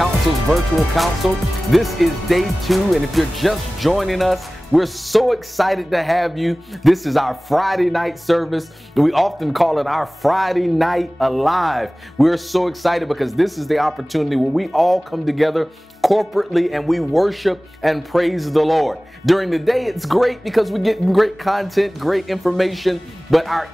Council's virtual council. This is day two, and if you're just joining us, we're so excited to have you. This is our Friday night service. We often call it our Friday night alive. We're so excited because this is the opportunity when we all come together corporately and we worship and praise the Lord. During the day, it's great because we get great content, great information, but our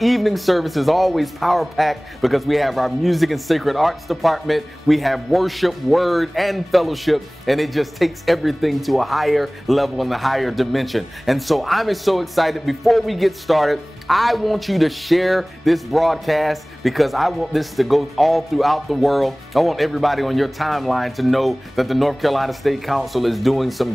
evening service is always power packed because we have our music and sacred arts department, we have worship, word, and fellowship, and it just takes everything to a higher level and a higher dimension. And so I'm so excited. Before we get started, I want you to share this broadcast because I want this to go all throughout the world. I want everybody on your timeline to know that the North Carolina State Council is doing some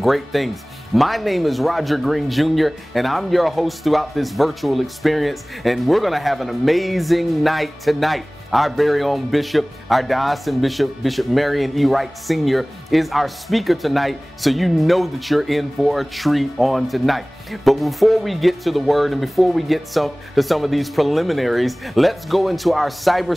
great things. My name is Roger Green Jr., and I'm your host throughout this virtual experience. And we're going to have an amazing night tonight. Our very own bishop, our diocesan bishop, Bishop Marion E. Wright Sr., is our speaker tonight. So you know that you're in for a treat on tonight. But before we get to the word and before we get some to some of these preliminaries, let's go into our cyber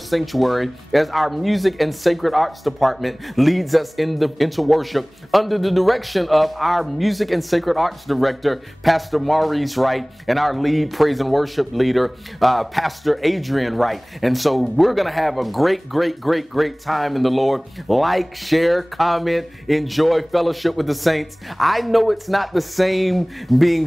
sanctuary as our music and sacred arts department leads us in the, into worship under the direction of our music and sacred arts director, Pastor Maurice Wright, and our lead praise and worship leader, uh, Pastor Adrian Wright. And so we're going to have a great, great, great, great time in the Lord. Like, share, comment, enjoy fellowship with the saints. I know it's not the same being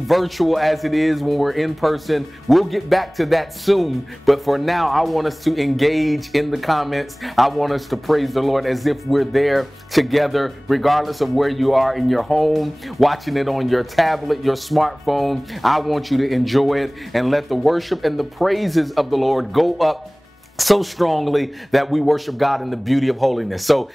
virtual as it is when we're in person. We'll get back to that soon. But for now, I want us to engage in the comments. I want us to praise the Lord as if we're there together, regardless of where you are in your home, watching it on your tablet, your smartphone. I want you to enjoy it and let the worship and the praises of the Lord go up so strongly that we worship God in the beauty of holiness. So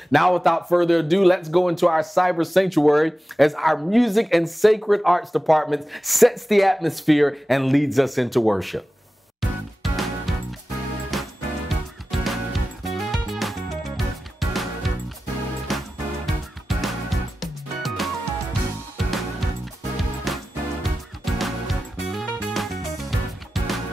now without further ado, let's go into our cyber sanctuary as our music and sacred arts department sets the atmosphere and leads us into worship.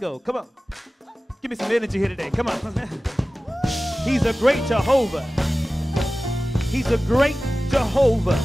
Go. Come on. Give me some energy here today. Come on. He's a great Jehovah. He's a great Jehovah.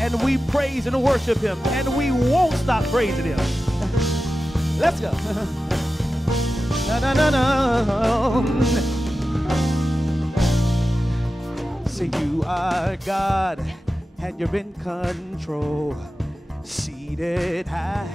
And we praise and worship him. And we won't stop praising him. Let's go. na, na, na, na. Say you are God and you're in control. Seated high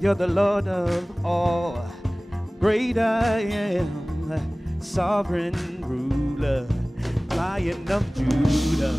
you're the Lord of all. Great I am, sovereign ruler, Lion of Judah.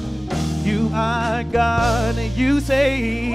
You are God, and you say,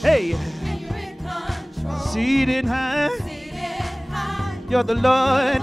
Hey, seated high, you're the Lord,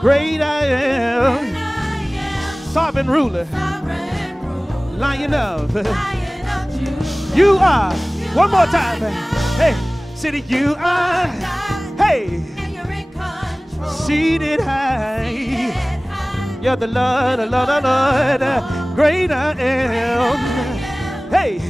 great I am, sovereign ruler, Lion of, you are, one more time. Hey, city, you are. Hey, seated high. You're the Lord, the Lord, the Lord. Great I am. Hey,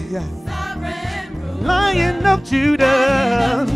Lion of Judah.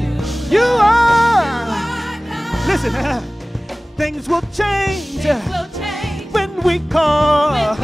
You are. Listen, uh, uh, things will change when we call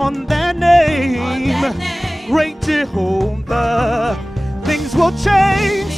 on that name. Great Jehovah things will change.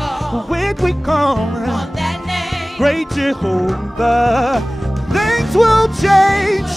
Oh, when we call, on that name, great Jehovah, things will change.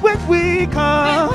When we call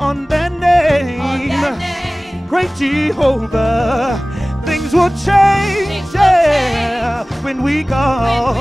on that name, great Jehovah, things will change. Yeah, when we call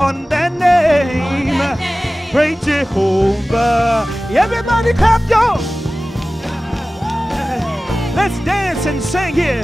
on that name. great Jehovah. Everybody clap your. Let's dance and sing here.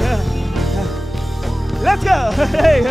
Let's go. Hey.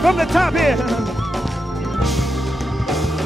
From the top here.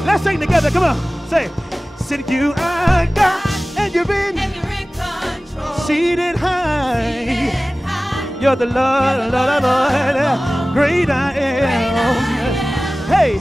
Let's sing together. Come on. Say, Sit you are God and you're in And you're in control. seated high. Seated high. You're the Lord, Lord, Lord, Lord. Great I am. Hey,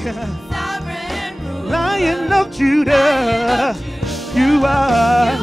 Sovereign Lion of Judah. You are.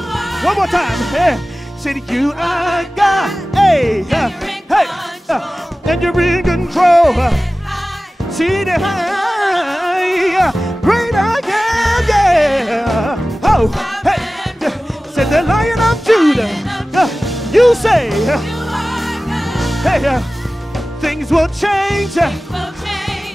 One more time. Hey. Say that you are God. Hey. uh, Hey. uh, And you're in control. See the high. Great I am. Yeah. Oh. Hey. Said the Lion of Judah. Uh, You say. uh, Hey. uh, Things will change uh,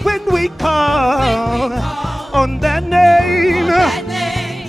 when we call on that name.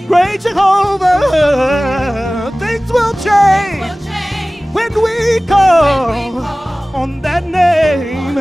Great Jehovah, things will change when we call on that name.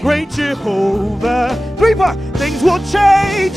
Great Jehovah, three part, things will change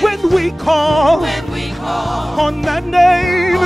when we call on that name.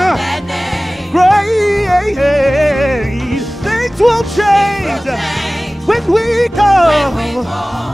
Great, things will change when we call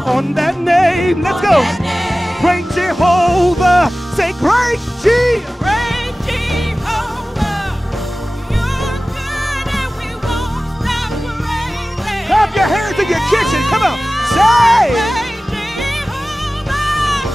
on that name. Let's go. Great Jehovah, say great Jehovah. Uh, you're good, and we won't stop praising. Clap your hands in your kitchen. Come on. Say. Great home.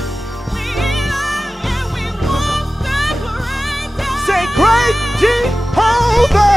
We are and we want that for a. Say great Jehovah.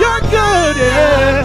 You're good. Yeah.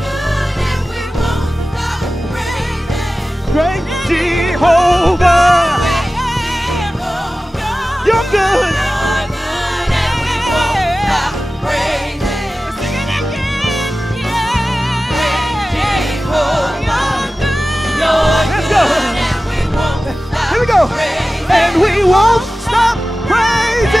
And we won't stop praising.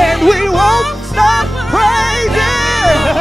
And we won't stop praising.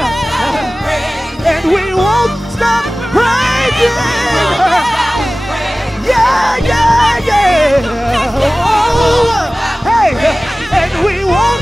And we won't stop praising. Yeah, yeah, yeah. Oh, hey, and we won't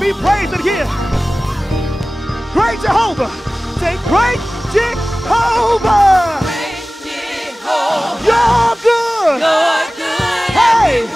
be praising here. Great Jehovah. Say, Great Jehovah. You're good. Hey.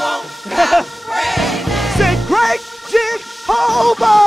Say, Great Jehovah.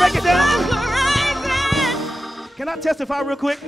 Break it down? Can I testify real quick?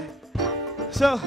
So,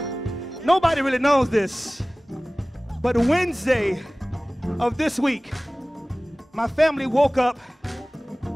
nobody really knows this, but Wednesday of this week, my family woke up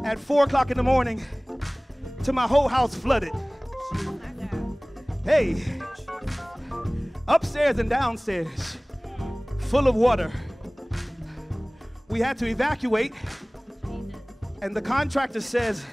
at four o'clock in the morning to my whole house flooded. Hey, upstairs and downstairs, full of water. We had to evacuate, and the contractor says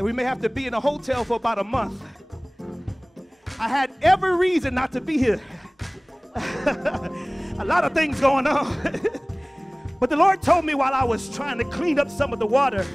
that we may have to be in a hotel for about a month. I had every reason not to be here. a lot of things going on. but the Lord told me while I was trying to clean up some of the water,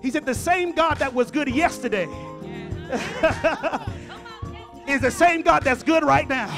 He said, The same God that was good yesterday is the same God that's good right now.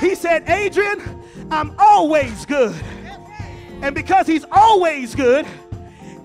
He said, Adrian, I'm always good. And because He's always good,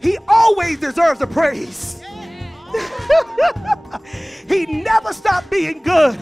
he always deserves the praise. he never stopped being good.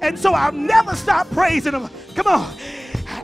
And so I'll never stop praising him. Come on.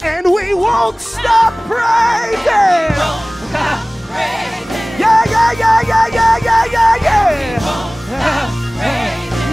And we won't stop praising. Won't stop praising. Yeah, yeah, yeah, yeah, yeah, yeah, yeah, yeah.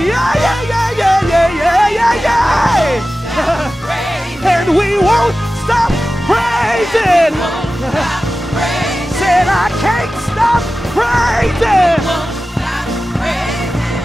Yeah, yeah, yeah, yeah, yeah, yeah, yeah, yeah. And we won't stop praising. Won't stop praising. Said I can't stop praising.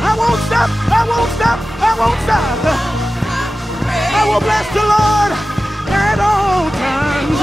I won't stop, I won't stop, I won't stop. I will bless the Lord at all times.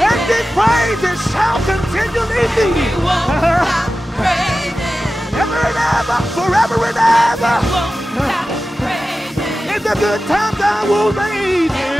And his praises shall continually be. Ever and ever, forever and ever. In the good times I will praise him.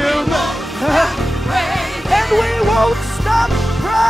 And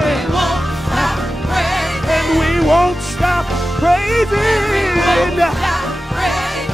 we won't stop praising. And we won't stop praising.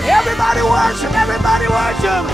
Everybody worship, everybody worship.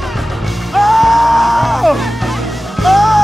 Oh! Oh!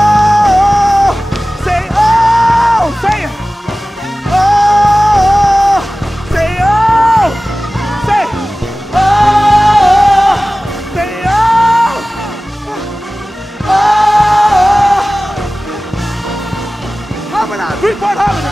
Harmonize,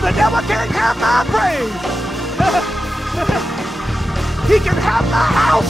The devil can't have my praise. he can have my house,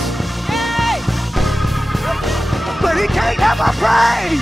but he can't have my praise.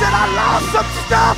Said I lost some stuff.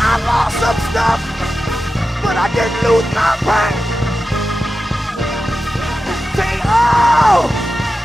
I lost some stuff, but I didn't lose my praise. Say, oh,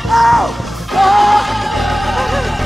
oh, oh.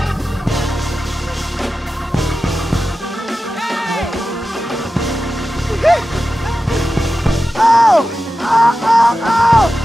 Oh! Oh! Oh!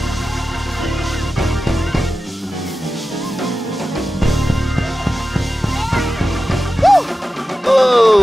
Oh!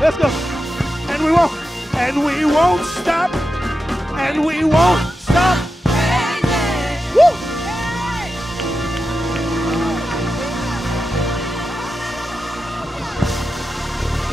Let's go. And we won't. And we won't stop. And we won't stop.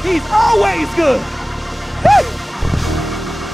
He's always good.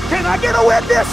Can I get a witness?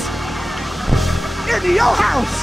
In your house,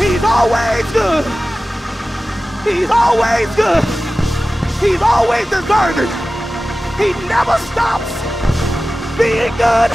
he's always good. He's always good. He's always deserving. He never stops being good.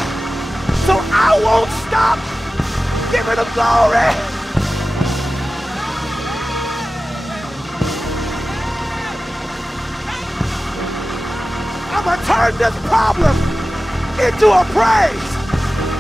So I won't stop giving him glory. Turn this problem into a praise.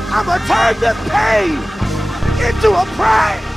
I'm gonna turn this pain into a praise.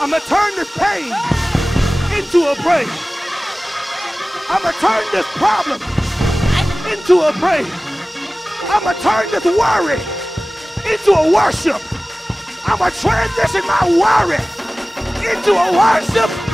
I'm gonna turn this pain into a praise. I'm gonna turn this problem into a praise. I'm gonna turn this worry into a worship. I'm gonna transition my worry into a worship.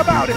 About it,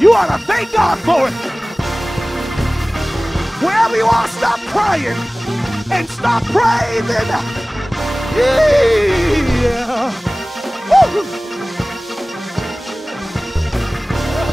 you ought to thank God for it. Wherever you are, stop crying and stop praising. Yeah. Woo.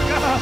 God.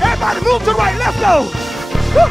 Everybody move to the right. Let's go. Woo.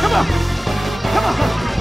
Come on. Come on.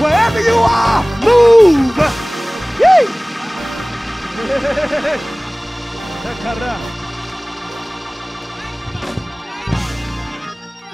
Wherever you are, move. Yee.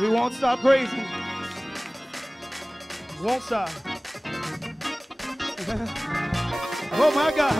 We won't stop praising. Won't stop. oh my God.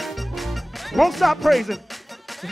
Won't stop praising.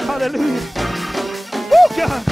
Hallelujah. Oh God.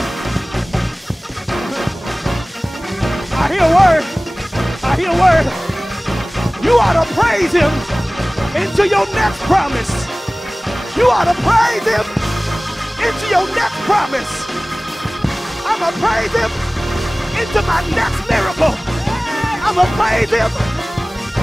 I hear a word. I hear a word. You ought to praise him into your next promise. You ought to praise him into your next promise. I'm going to praise him into my next miracle. I'm going to praise him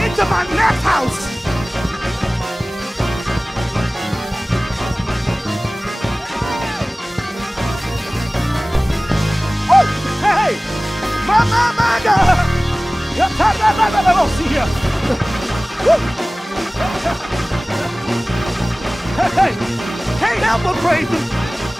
into my next house. Woo! Hey, can't help but praise him.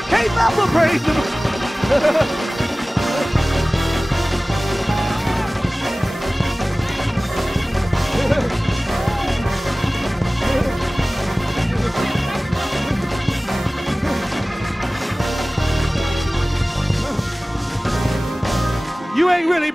Can't help but praise him.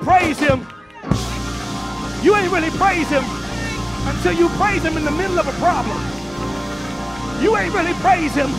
Praise him. You ain't really praise him until you praise him in the middle of a problem. You ain't really praise him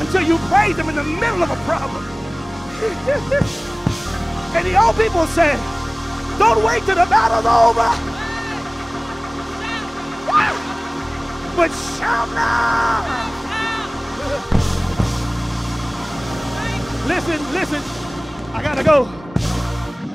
until you praise him in the middle of a problem. and the old people said, don't wait till the battle's over. But shout now. Listen, listen. I gotta go.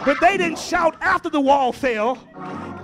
But they didn't shout after the wall fell.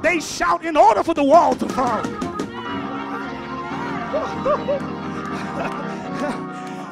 They shout in order for the wall to fall.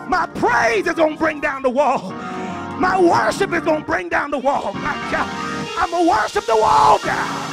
My praise is gonna bring down the wall. My worship is gonna bring down the wall. My God, I'm gonna worship the wall down.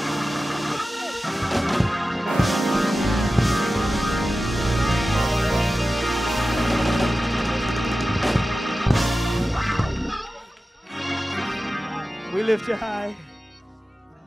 Lift you high.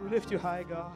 We lift you high, God.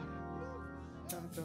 Oh.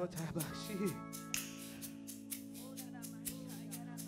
Oh.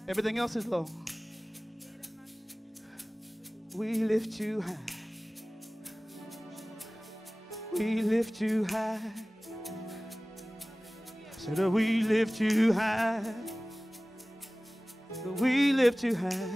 Everything else is low. We lift you high. We lift you high. Said that we lift you high. We lift you high.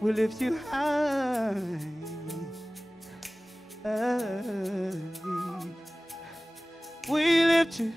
We lift you high. high. We lift you.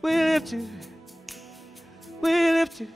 We lift you. We lift you.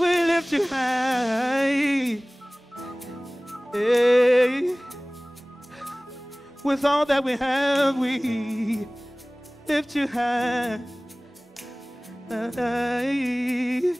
We lift you high. Hey. With all that we have, we lift you high. high.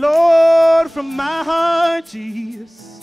Lord, from my heart, Jesus,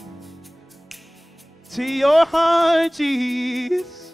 to your heart, Jesus,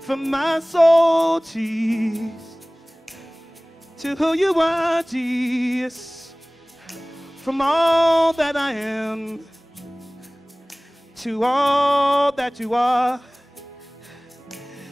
from my soul, Jesus, to who you are, Jesus, from all that I am to all that you are.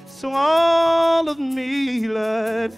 So all of me, Lord,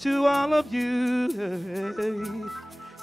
to all of you,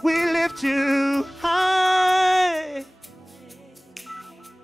we lift you high.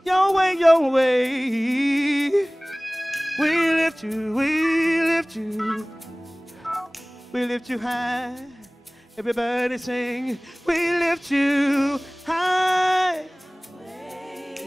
Your way, your way. We lift you, we lift you. We lift you high. Everybody sing, we lift you high.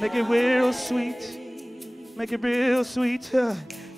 Make it real sweet. Make it real sweet.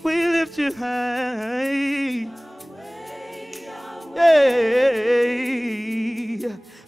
We lift you high.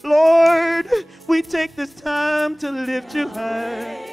Lord, we take this time to lift you high.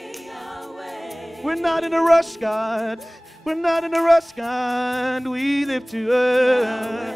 We're not in a rush, God. We're not in a rush, God. We lift you up.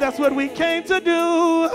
That's what we came to do.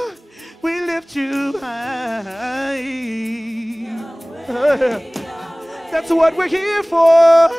We lift you high. That's what we're here for.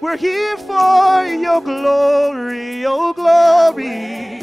We're here for your glory, your glory,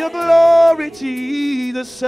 your glory, Jesus.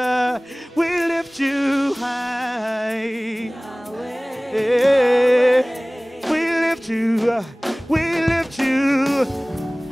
We lift you high. Yeah. We lift you, we lift you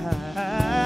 high.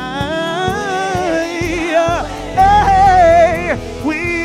Hey, we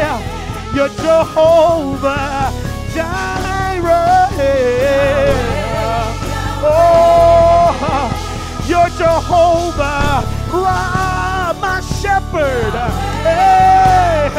Yeah. You're Jehovah Jireh. Oh, you're Jehovah Ra, my shepherd. Hey,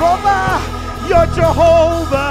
Roma, you're Jehovah.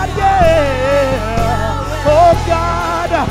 God, yeah. Oh God,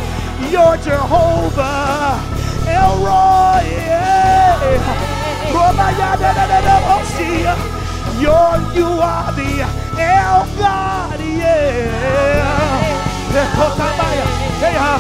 you're Jehovah. El Roi, yeah. You're, you are the El God, yeah. Uh,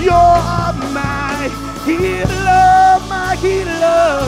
you're my healer, my healer.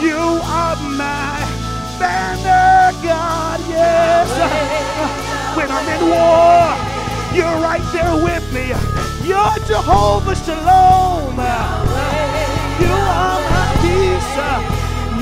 You are my banner, God, yes. When I'm in war, you're right there with me. You're Jehovah Shalom. You are my peace.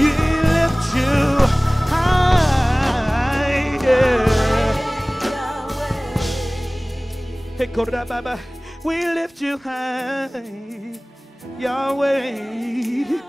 You lift you high. Yeah. Hey, that, bye We lift you high, Yahweh.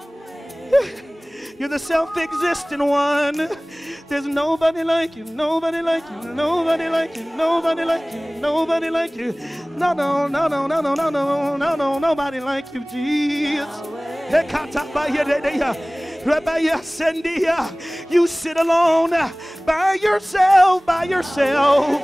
You're the self-existent one. There's nobody like you, nobody like you, nobody like you, nobody like you, nobody like you. No, no, no, no, no, no, no, no, no, no, nobody like you, Jesus. You sit alone by yourself, by yourself.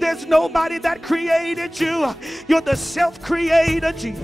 There's nobody that created you. You're the self-creator, Jesus.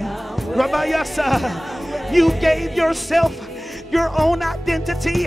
You gave yourself your own identity.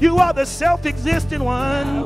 You are the self-existent one.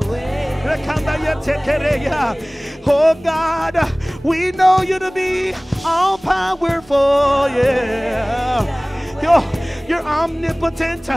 Oh God, we know you to be all powerful. Yeah. You're, you're omnipotent.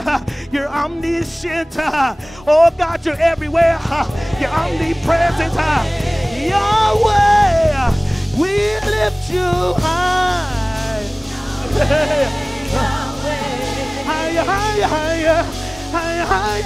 You're omniscient. Oh God, you're everywhere. You're omnipresent. Yahweh, we lift you high. Higher, higher, higher, higher, higher,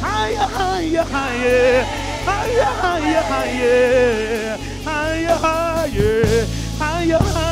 higher, higher, higher, higher, higher, higher, higher, higher, higher.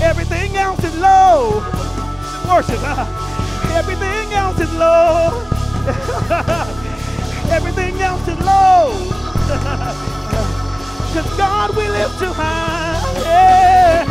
Everything else is low. Worship. Everything else is low. Everything else is low. Cause God, we lift you high. Yeah.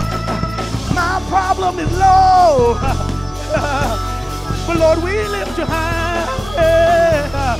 My problem is low. But Lord, we lift you high. Yeah.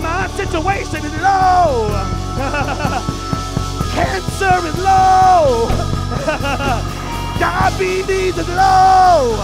My situation is low. Cancer is low. Diabetes is low.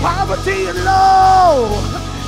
Poverty is low.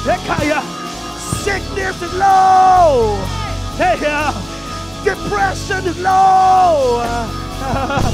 Hekaya. Sickness is low. Hey, uh, depression is low.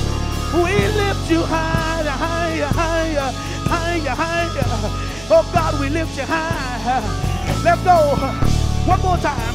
We lift you higher, higher, higher, higher, higher. Oh God, we lift you high. Let's go. One more time.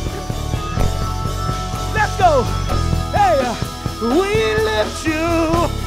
Let's go. Hey, we lift you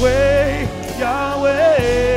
Yahweh, Yahweh.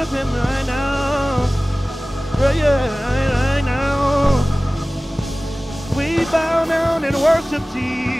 Worship Him right now. Right, right now. We bow down and worship Jesus.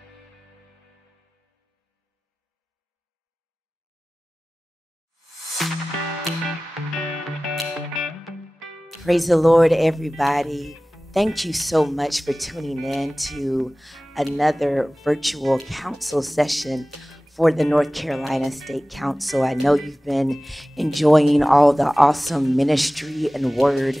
Praise the Lord, everybody. Thank you so much for tuning in to another virtual council session for the North Carolina State Council. I know you've been enjoying all the awesome ministry and word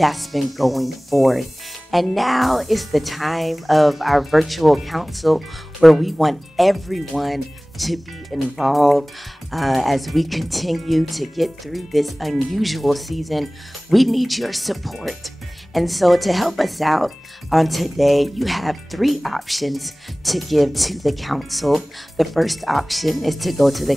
that's been going forth. And now is the time of our virtual council where we want everyone to be involved uh, as we continue to get through this unusual season. We need your support. And so, to help us out on today, you have three options to give to the council. The first option is to go to the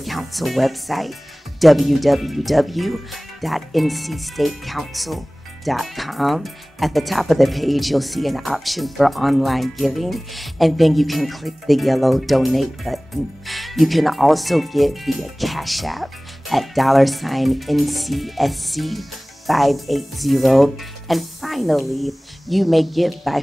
council website, www.ncstatecouncil.com. At the top of the page, you'll see an option for online giving, and then you can click the yellow donate button. You can also give via Cash App at dollar sign NCSC 580. And finally, you may give by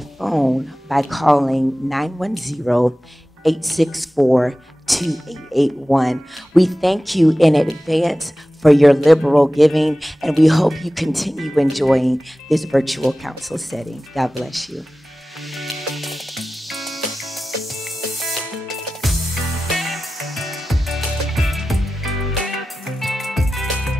phone by calling 910 864 2881. We thank you in advance for your liberal giving, and we hope you continue enjoying this virtual council setting. God bless you.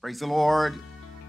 Praise the Lord.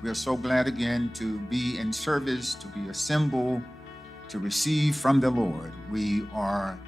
We are so glad again to be in service, to be assembled, to receive from the Lord. We are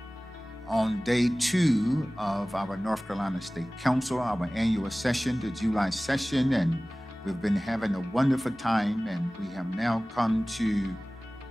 on day two of our North Carolina State Council, our annual session, the July session, and we've been having a wonderful time. And we have now come to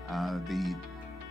uh, the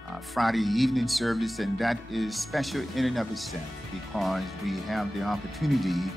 uh, Friday evening service, and that is special in and of itself because we have the opportunity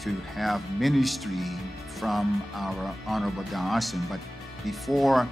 to have ministry from our Honorable Diocesan. But before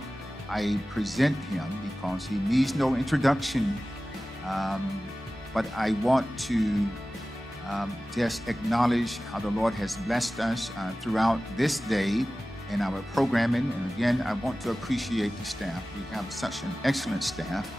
I present him, because he needs no introduction, um, but I want to um, just acknowledge how the Lord has blessed us uh, throughout this day in our programming. And again, I want to appreciate the staff. We have such an excellent staff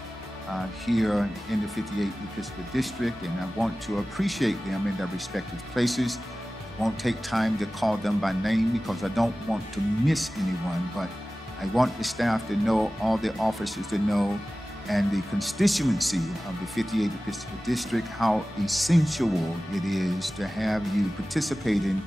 uh, here in the 58th Episcopal District, and I want to appreciate them in their respective places. I won't take time to call them by name because I don't want to miss anyone, but I want the staff to know, all the officers to know, and the constituency of the 58th Episcopal District, how essential it is to have you participating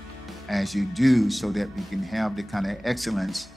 as you do so that we can have the kind of excellence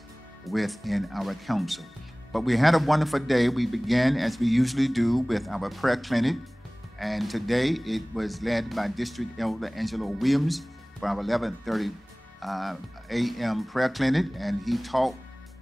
within our council. But we had a wonderful day. We began, as we usually do, with our prayer clinic. And today it was led by District Elder Angelo Williams for our 11:30 uh, a.m. prayer clinic, and he taught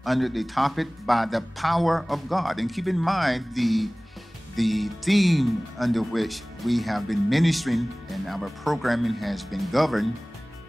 under the topic by the power of God. And keep in mind the the theme under which we have been ministering and our programming has been governed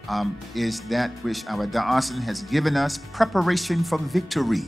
um, is that which our diocesan has given us preparation for victory.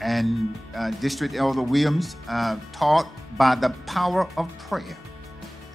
And uh, District Elder Williams uh, taught by the power of prayer.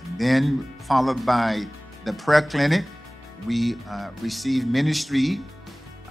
And then, followed by the prayer clinic, we uh, received ministry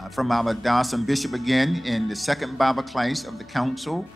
from our Diocesan Bishop again in the second Bible class of the council.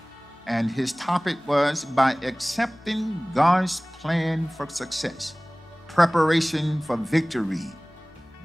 And his topic was by accepting God's plan for success, preparation for victory,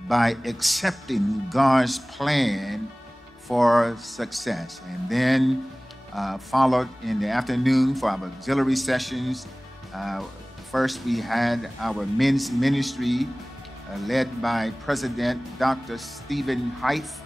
by accepting God's plan for success. And then uh, followed in the afternoon for our auxiliary sessions. Uh, first, we had our men's ministry uh, led by President Dr. Stephen Heith.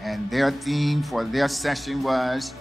And their theme for their session was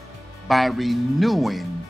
by renewing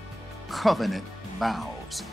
covenant vows.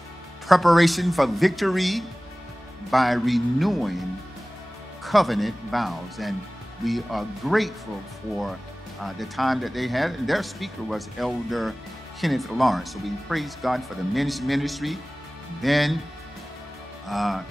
Preparation for victory by renewing covenant vows. And we are grateful for uh, the time that they had. And their speaker was Elder Kenneth Lawrence. So we praise God for the ministry. Then uh,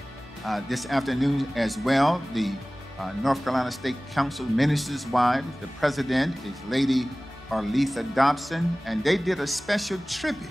uh, this afternoon as well, the uh, North Carolina State Council Ministers' Wives, the president is Lady Arletha Dobson, and they did a special tribute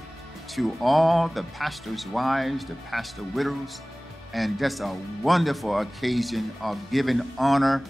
to all the pastors' wives, the pastor widows, and just a wonderful occasion of giving honor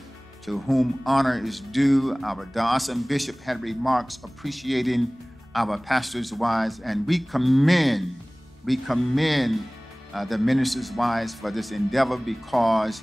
to whom honor is due. Our Diocesan Bishop had remarks appreciating our pastors' wives, and we commend, we commend uh, the ministers' wives for this endeavor because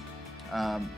um,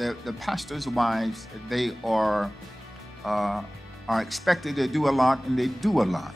the, the pastors' wives, they are, uh, are expected to do a lot and they do a lot.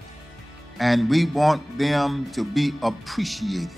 And we want them to be appreciated.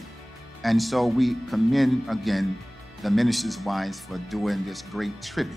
And so we commend again the ministers' wives for doing this great tribute.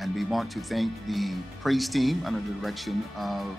And we want to thank the praise team under the direction of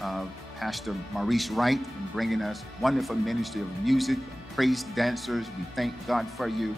uh, Pastor Maurice Wright in bringing us wonderful ministry of music and praise dancers. We thank God for you.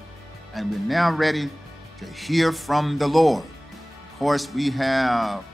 And we're now ready to hear from the Lord. Of course, we have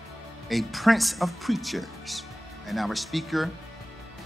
a prince of preachers, and our speaker,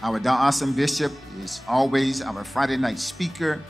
our Diocesan Bishop, is always our Friday night speaker.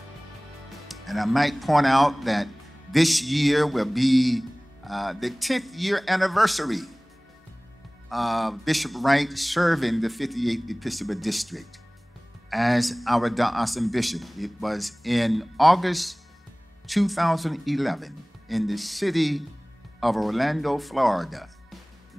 And I might point out that this year will be uh, the 10th year anniversary of Bishop Wright serving the 58th Episcopal District as our Diocesan Bishop. It was in August 2011 in the city of Orlando, Florida,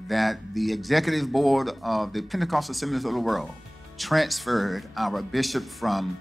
that the executive board of the Pentecostal Assemblies of the World transferred our bishop from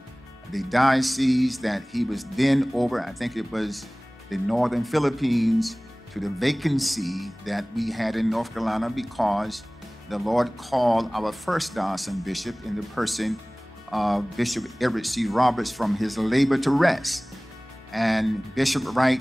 the diocese that he was then over, I think it was the northern Philippines, to the vacancy that we had in North Carolina because the Lord called our first Diocesan bishop in the person of Bishop Everett C. Roberts from his labor to rest. And Bishop Wright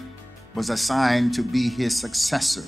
was assigned to be his successor.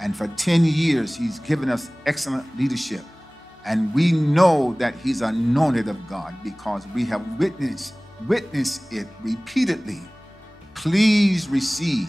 And for 10 years, he's given us excellent leadership. And we know that he's anointed of God because we have witnessed, witnessed it repeatedly. Please receive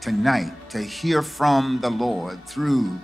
tonight to hear from the Lord through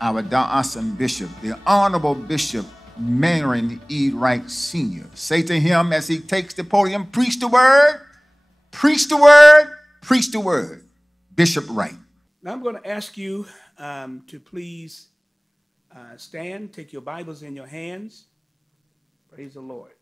our diocesan bishop, the Honorable Bishop Marion E. Wright Sr. Say to him as he takes the podium, preach the word, preach the word, preach the word. Bishop Wright. Now I'm going to ask you um, to please uh, stand, take your Bibles in your hands. Praise the Lord.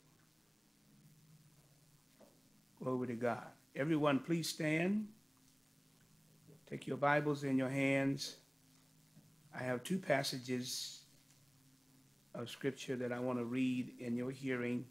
Glory to God. Everyone, please stand. Take your Bibles in your hands. I have two passages of Scripture that I want to read in your hearing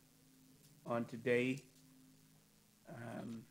on today. Um,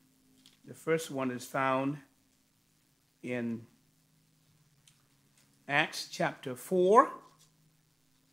the first one is found in Acts chapter 4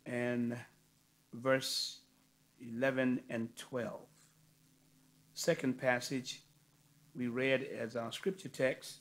and verse 11 and 12. Second passage we read as our scripture text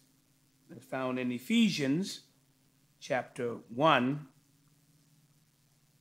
is found in Ephesians chapter 1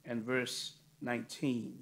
and verse 19.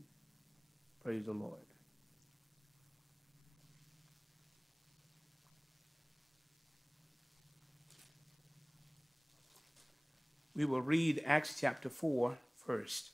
Praise the Lord. We will read Acts chapter 4 first,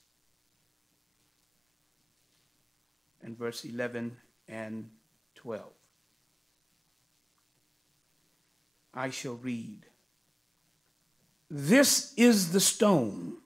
and verse 11 and 12. I shall read. This is the stone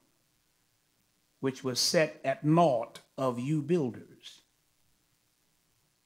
which was set at naught of you builders,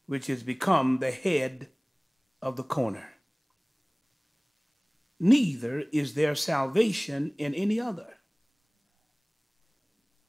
which has become the head of the corner. Neither is there salvation in any other,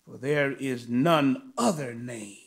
for there is none other name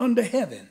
under heaven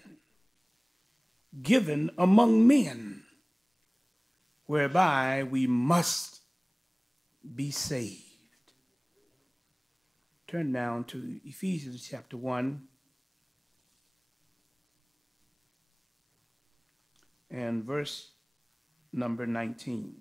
given among men whereby we must be saved. Turn now to Ephesians chapter 1 and verse number 19.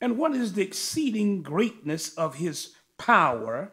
And what is the exceeding greatness of his power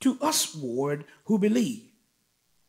to usward who believe?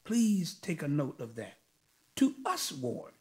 Please take a note of that. To usward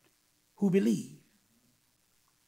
who believe.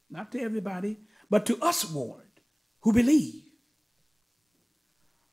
Not to everybody, but to usward who believe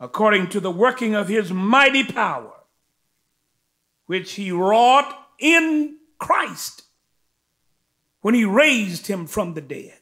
according to the working of his mighty power, which he wrought in Christ when he raised him from the dead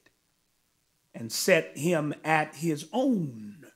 and set him at his own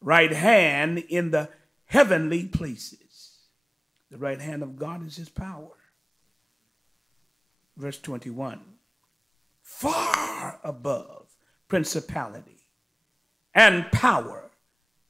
right hand in the heavenly places. The right hand of God is his power. Verse 21 far above principality and power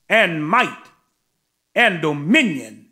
and might and dominion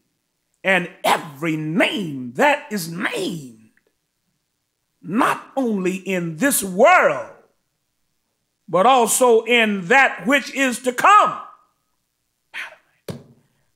and every name that is named, not only in this world, but also in that which is to come.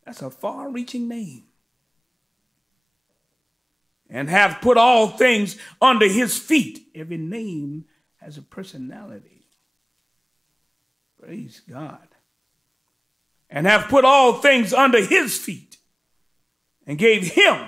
That's a far reaching name. And have put all things under his feet. Every name has a personality. Praise God and have put all things under his feet and gave him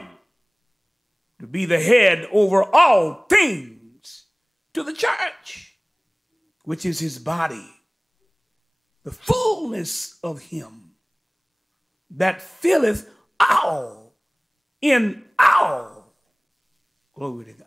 to be the head over all things to the church, which is his body, the fullness of him that filleth all in all. Glory to God.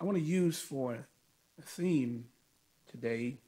I want to use for a theme today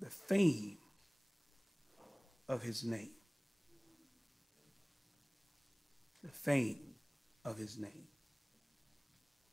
the fame of his name. The fame of his name.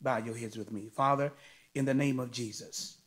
Bow your heads with me. Father, in the name of Jesus,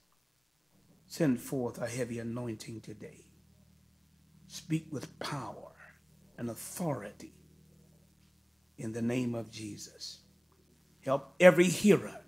send forth a heavy anointing today. Speak with power and authority in the name of Jesus. Help every hearer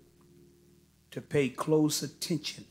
to pay close attention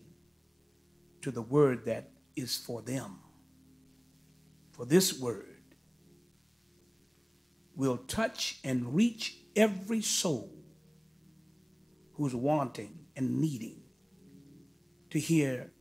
to the word that is for them. For this word will touch and reach every soul who's wanting and needing to hear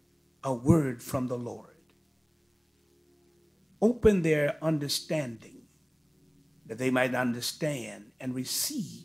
a word from the Lord. Open their understanding that they might understand and receive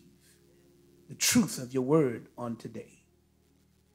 the truth of your word on today.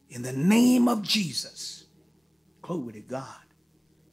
In the name of Jesus, glory to God.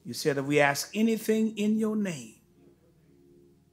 You said if we ask anything in your name,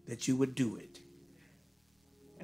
that you would do it.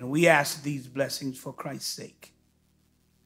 And we ask these blessings for Christ's sake.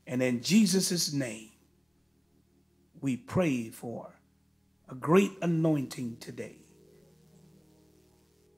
And in Jesus' name, we pray for a great anointing today.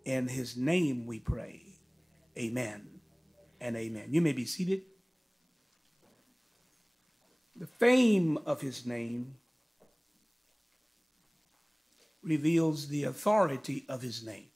In his name we pray. Amen and amen. You may be seated. The fame of his name reveals the authority of his name.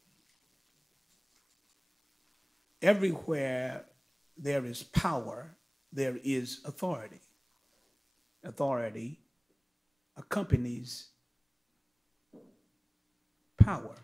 Everywhere there is power, there is authority. Authority accompanies power.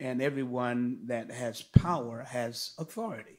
And everyone that has power has authority.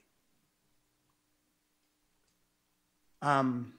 Um,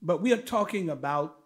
but we are talking about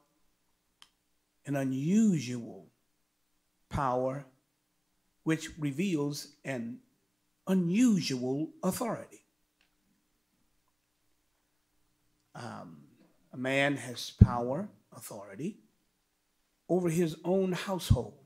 an unusual power which reveals an unusual authority. Um, a man has power, authority over his own household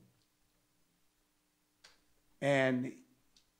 and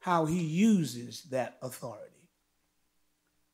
how he uses that authority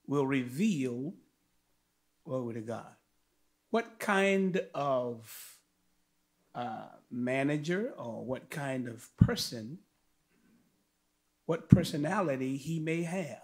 will reveal, glory to God, what kind of uh, manager or what kind of person, what personality he may have.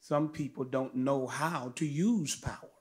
Some people don't know how to use power.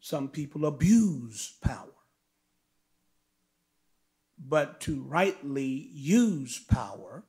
Some people abuse power. But to rightly use power,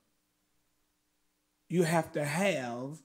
you have to have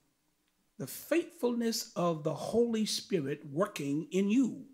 the faithfulness of the Holy Spirit working in you.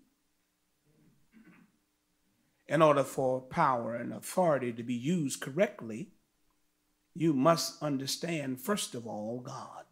In order for power and authority to be used correctly, you must understand, first of all, God.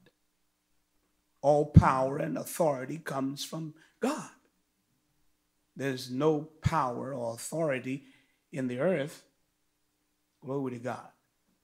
All power and authority comes from God. There's no power or authority in the earth, glory to God,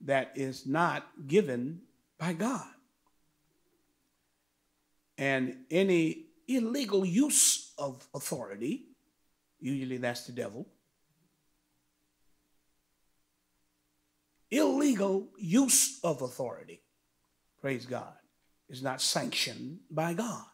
that is not given by God. And any illegal use of authority, usually that's the devil, illegal use of authority, praise God, is not sanctioned by God.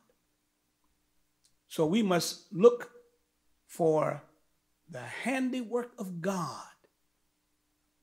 So we must look for the handiwork of God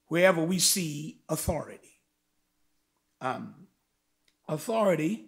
wherever we see authority. Um, authority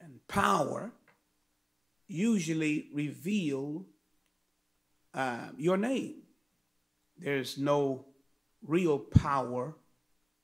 and power usually reveal uh, your name. There's no real power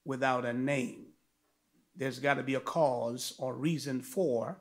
without a name. There's got to be a cause or reason for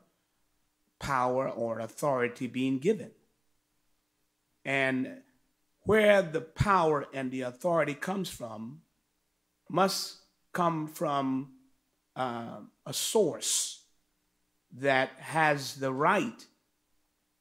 power or authority being given. And where the power and the authority comes from must come from uh, a source that has the right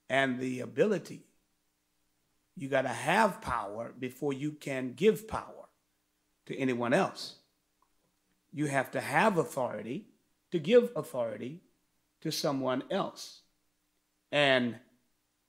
and the ability. You got to have power before you can give power to anyone else. You have to have authority to give authority to someone else. And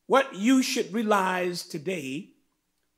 what you should realize today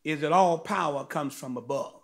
is that all power comes from above.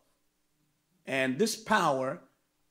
And this power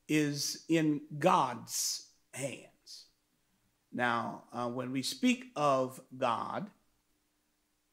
is in God's hands. Now, uh, when we speak of God,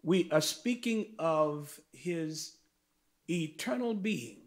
we are speaking of his eternal being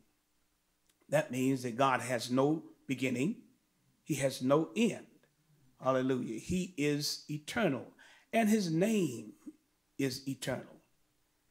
that means that God has no beginning, He has no end. Hallelujah. He is eternal, and His name is eternal.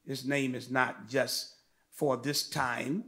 His name is not just for this time,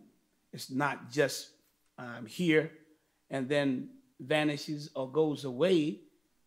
it's not just um, here and then vanishes or goes away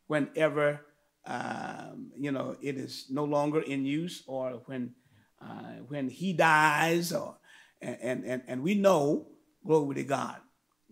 whenever um, you know it is no longer in use or when uh, when he dies or and, and and we know glory to God,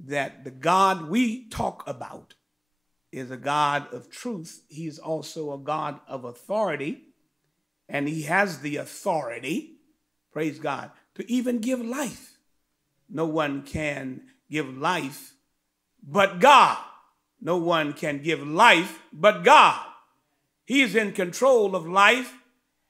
that the God we talk about is a God of truth. He's also a God of authority, and He has the authority, praise God, to even give life. No one can give life but God. No one can give life but God. He is in control of life,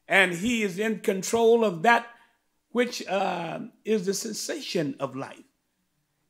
and He is in control of that which uh, is the sensation of life.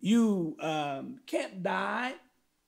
You um, can't die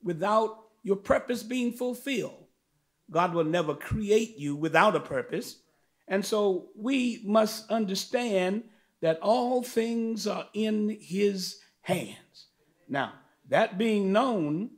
without your purpose being fulfilled. God will never create you without a purpose. And so we must understand that all things are in his hands. Now, that being known,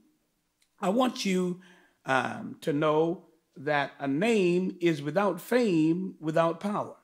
I want you um, to know that a name is without fame, without power.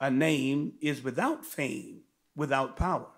A name is without fame, without power.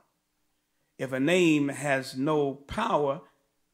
If a name has no power,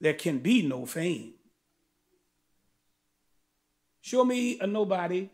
there can be no fame. Show me a nobody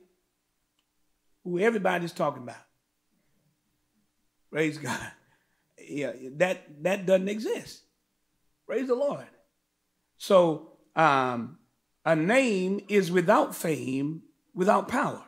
who everybody's talking about. Praise God. Yeah, that that doesn't exist. Praise the Lord. So um, a name is without fame, without power.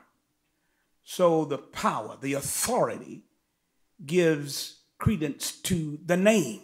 So the power, the authority, gives credence to the name.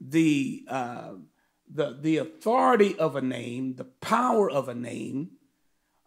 The uh, the, the authority of a name, the power of a name,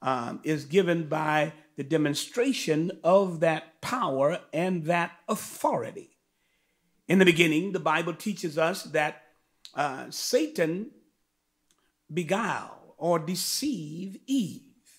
um, is given by the demonstration of that power and that authority. In the beginning, the Bible teaches us that uh, Satan beguiled or deceived Eve,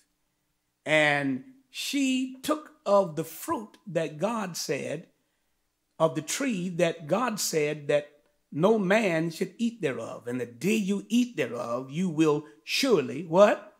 and she took of the fruit that God said, of the tree that God said that no man should eat thereof. And the day you eat thereof, you will surely, what?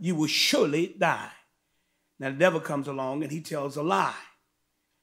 You will surely die. Now the devil comes along and he tells a lie.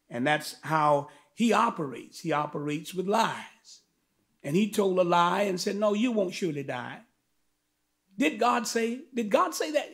And that's how he operates. He operates with lies. And he told a lie and said, No, you won't surely die. Did God say? Did God say that?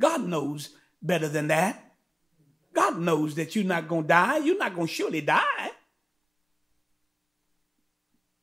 God knows better than that. God knows that you're not going to die. You're not going to surely die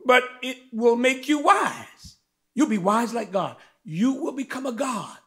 but it will make you wise. You'll be wise like God. You will become a God.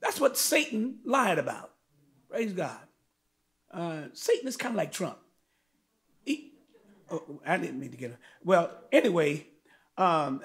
That's what Satan lied about. Praise God. Uh, Satan is kind of like Trump. He, oh, I didn't mean to get him. Well, anyway, um,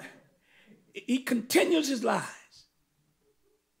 he continues his lies.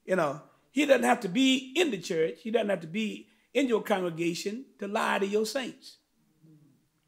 You know, he doesn't have to be in the church. He doesn't have to be in your congregation to lie to your saints.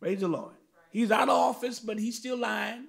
Praise the Lord. He's out of office, but he's still lying.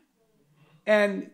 And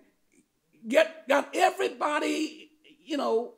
get got everybody, you know,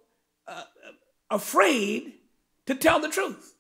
uh, afraid to tell the truth.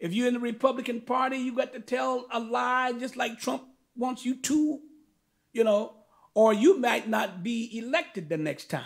If you're in the Republican Party, you got to tell a lie just like Trump wants you to, you know, or you might not be elected the next time.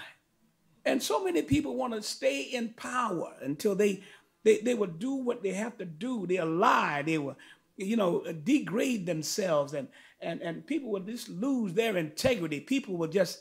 And so many people want to stay in power until they, they, they will do what they have to do. They'll lie. They will you know, degrade themselves and, and, and people would just lose their integrity. People would just,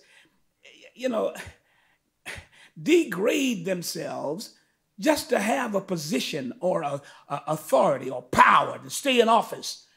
you know, degrade themselves just to have a position or a, a, authority or power to stay in office,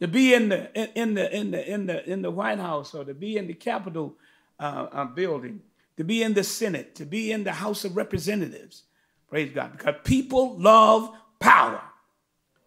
to be in the in the in the in the in the White House or to be in the Capitol uh, uh, building, to be in the Senate, to be in the House of Representatives. Praise God, because people love power.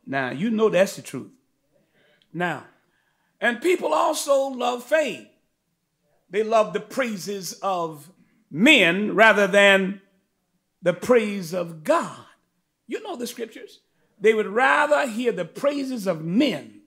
Now, you know that's the truth. Now, and people also love fame. They love the praises of men rather than the praise of God. You know the scriptures. They would rather hear the praises of men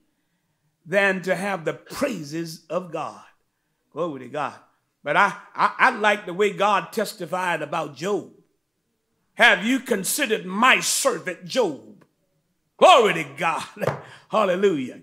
than to have the praises of God. Glory to God. But I, I, I like the way God testified about Job. Have you considered my servant Job? Glory to God. Hallelujah.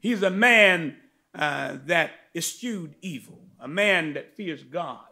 He's a man uh, that eschewed evil, a man that fears God,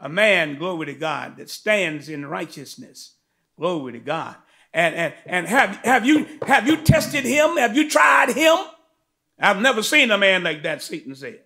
a man, glory to God, that stands in righteousness. Glory to God. And, and, and have, have, you, have you tested him? Have you tried him? I've never seen a man like that, Satan said.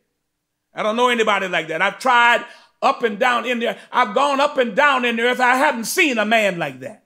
I don't know anybody like that. I've tried up and down in there. I've gone up and down in the earth. I haven't seen a man like that.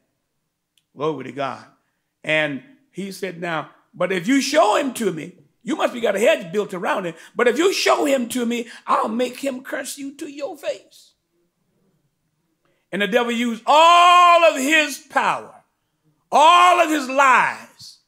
Glory to God. And he said, Now, but if you show him to me, you must be got a hedge built around him. But if you show him to me, I'll make him curse you to your face. And the devil used all of his power, all of his lies,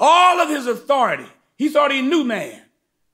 all of his authority. He thought he knew man.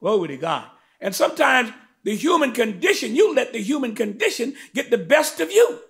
Glory to God. And sometimes the human condition, you let the human condition get the best of you.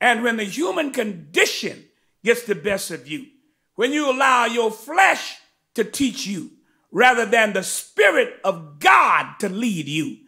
And when the human condition gets the best of you, when you allow your flesh to teach you rather than the Spirit of God to lead you,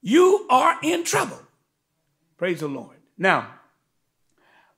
you are in trouble. Praise the Lord. Now,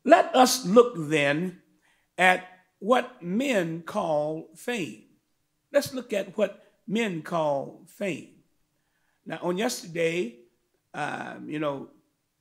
let us look then at what men call fame. Let's look at what men call fame. Now, on yesterday, um, you know,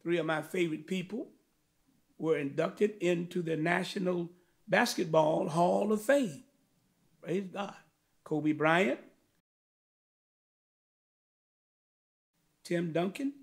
three of my favorite people were inducted into the National Basketball Hall of Fame. Praise God. Kobe Bryant, Tim Duncan,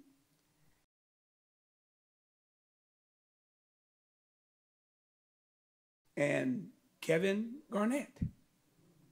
and Kevin Garnett.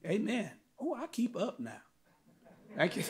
Amen. Oh, I keep up now. Thank you.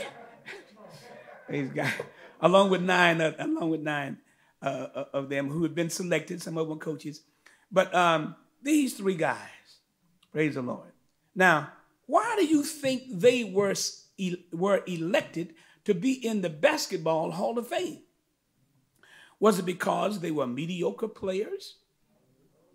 Praise God. Along with nine, uh, along with nine uh, uh, of them who have been selected, some of them coaches. But um, these three guys, praise the Lord. Now, why do you think they were, were elected to be in the Basketball Hall of Fame? Was it because they were mediocre players?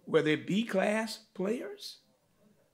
Were they B class players?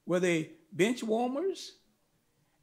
Were they bench warmers?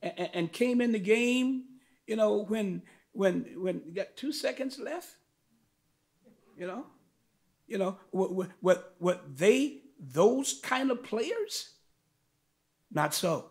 And, and, came in the game, you know, when when when you got two seconds left? You know, you know what what what they those kind of players? Not so.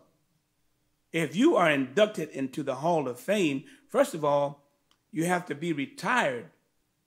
If you are inducted into the Hall of Fame, first of all, you have to be retired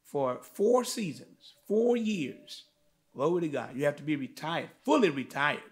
for four seasons, four years. Glory to God. You have to be retired, fully retired.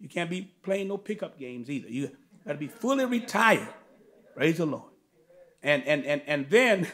You can't be playing no pickup games either. You got to be fully retired. Praise the Lord. And and and and then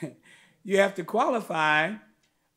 you have to qualify.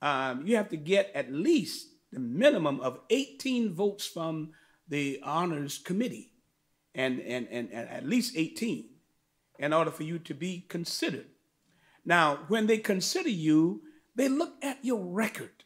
Um, you have to get at least the minimum of 18 votes from the honors committee, and and and, and at least 18, in order for you to be considered. Now, when they consider you, they look at your record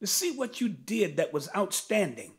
to see what you did that was outstanding.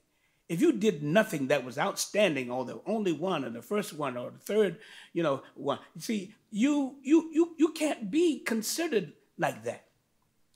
If you did nothing that was outstanding, or the only one, or the first one, or the third, you know, one, see, you you you you can't be considered like that.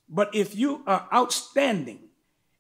But if you are outstanding,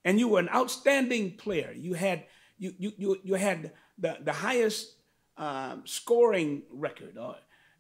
and you were an outstanding player, you had you you you, you had the the highest um, scoring record, or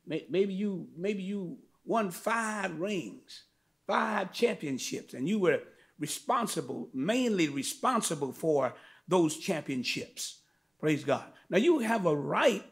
maybe you maybe you won five rings, five championships, and you were responsible, mainly responsible for those championships. Praise God. Now you have a right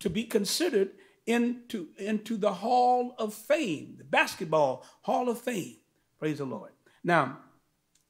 to be considered into, into the Hall of Fame, the Basketball Hall of Fame. Praise the Lord. Now,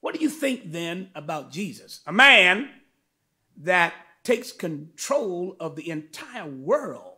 what do you think then about Jesus? A man that takes control of the entire world,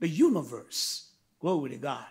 the universe. Glory to God.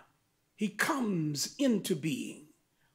He comes into being.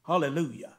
Hallelujah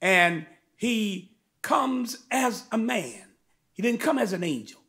and he comes as a man. He didn't come as an angel.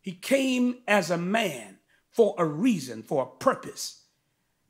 He came as a man for a reason, for a purpose.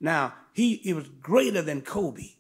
Now, he, he was greater than Kobe.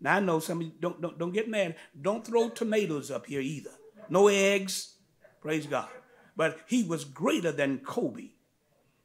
Now, I know some of you don't, don't, don't get mad. Don't throw tomatoes up here either. No eggs. Praise God. But he was greater than Kobe.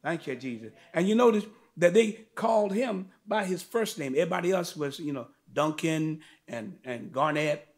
Thank you, Jesus. And you notice that they called him by his first name. Everybody else was, you know, Duncan and, and Garnett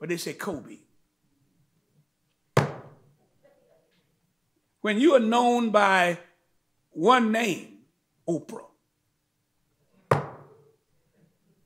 but they said Kobe. When you are known by one name, Oprah.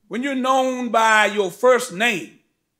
When you're known by your first name,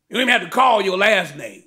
you don't even have to call your last name.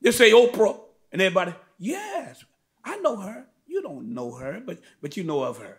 They say Oprah, and everybody, yes, I know her. You don't know her, but, but you know of her.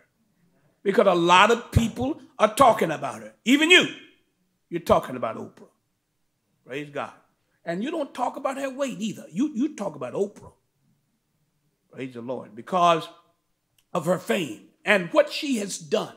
Because a lot of people are talking about her. Even you, you're talking about Oprah. Praise God. And you don't talk about her weight either. You, you talk about Oprah. Praise the Lord. Because of her fame and what she has done,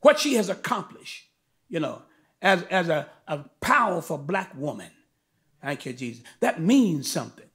what she has accomplished, you know, as, as a, a powerful black woman. Thank you, Jesus. That means something.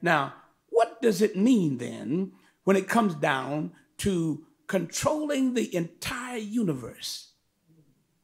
Now, what does it mean then when it comes down to controlling the entire universe?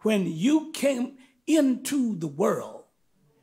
When you came into the world,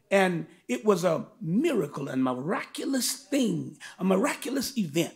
and it was a miracle and miraculous thing, a miraculous event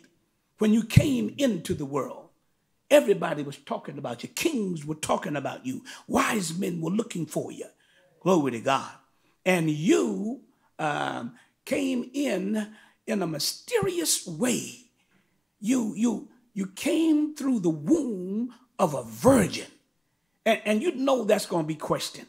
when you came into the world. Everybody was talking about you. Kings were talking about you. Wise men were looking for you. Glory to God. And you um, came in in a mysterious way. You, you, you came through the womb of a virgin. And, and you know that's going to be questioned.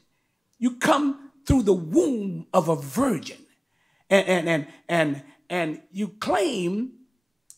You come through the womb of a virgin. And, and, and, and, and you claim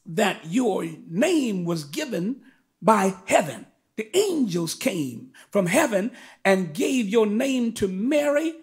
that your name was given by heaven. The angels came from heaven and gave your name to Mary,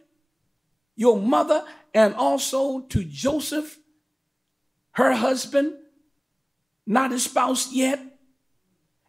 your mother, and also to Joseph, her husband, not espoused yet.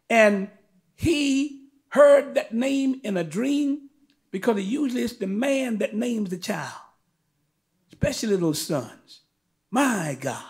And he heard that name in a dream because it usually it's the man that names the child, especially those sons. My God.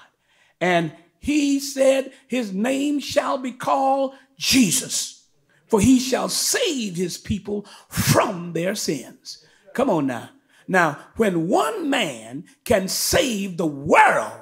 And he said, His name shall be called Jesus, for he shall save his people from their sins. Come on now. Now, when one man can save the world,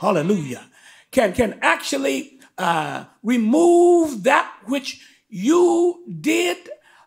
hallelujah, can, can actually uh, remove that which you did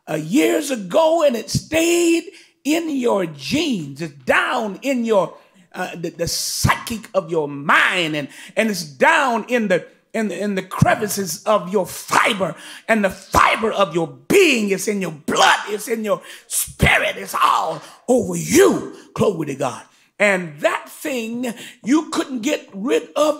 uh, years ago and it stayed in your genes, it's down in your uh, the, the psychic of your mind and, and it's down in the in the, in the crevices of your fiber and the fiber of your being it's in your blood it's in your spirit it's all over you. Glory to god and that thing you couldn't get rid of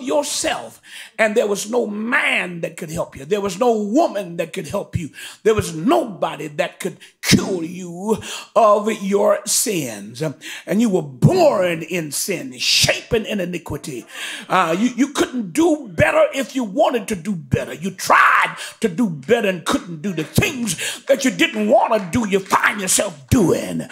yourself. And there was no man that could help you. There was no woman that could help you. There was nobody that could cure you of your sins. And you were born in sin, shapen in iniquity. Uh, you, you couldn't do better if you wanted to do better. You tried to do better and couldn't do the things that you didn't want to do. You find yourself doing.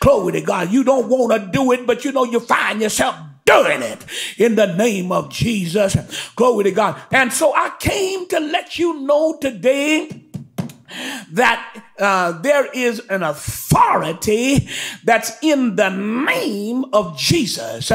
Glory to God. You don't want to do it, but you know you find yourself doing it in the name of Jesus. Glory to God. And so I came to let you know today that uh, there is an authority that's in the name of Jesus,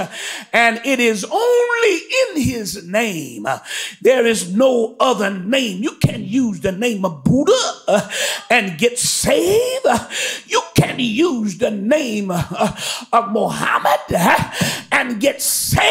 and it is only in his name. There is no other name. You can use the name of Buddha uh, and get saved. You can use the name uh, of Muhammad uh, and get saved.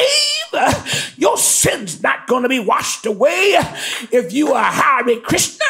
Your sin's not going to be washed away if you are a Hare Krishna.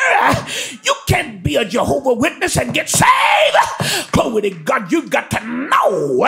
You can be a Jehovah Witness and get saved. Glory to God. You've got to know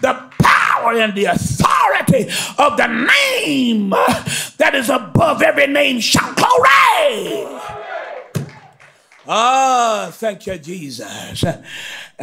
the power and the authority of the name that is above every name. Shout glory. Ah, thank you, Jesus.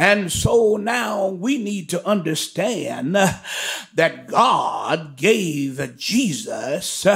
And so now we need to understand that God gave Jesus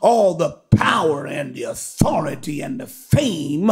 all the power and the authority and the fame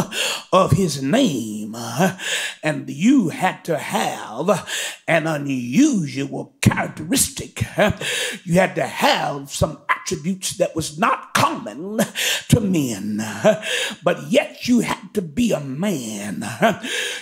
of his name. And you had to have an unusual characteristic. You had to have some attributes that was not common to men, but yet you had to be a man.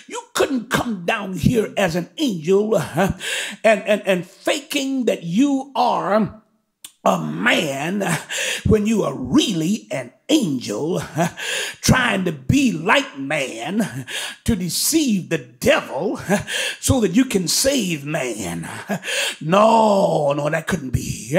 You couldn't come down here as an angel and, and, and faking that you are a man when you are really an angel trying to be like man to deceive the devil so that you can save man. No, no, that couldn't be.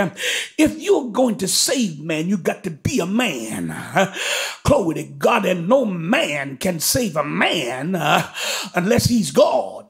If you're going to save man, you got to be a man. To God, and no man can save a man unless he's God.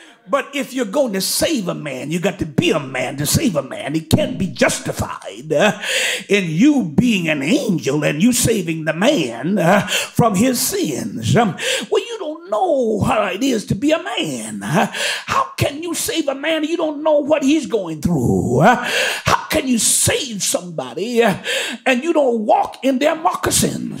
But if you're going to save a man, you got to be a man to save a man. He can't be justified uh, in you being an angel and you saving the man uh, from his sins. Um, well, you don't know how it is to be a man. How can you save a man you don't know what he's going through? How can you save somebody and you don't walk in their moccasins?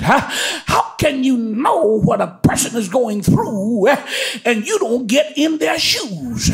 How can you know what a person is going through and you don't get in their shoes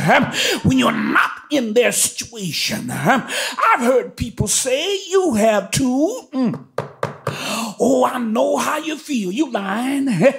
when you're not in their situation? I've heard people say you have to. mm, Oh, I know how you feel. You lying.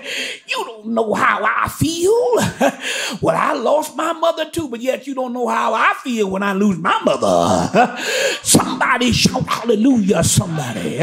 You don't know how I feel. Well, I lost my mother too, but yet you don't know how I feel when I lose my mother. Somebody shout hallelujah, somebody.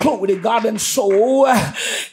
Glory to God. And so,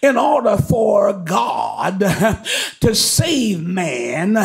in order for God to save man,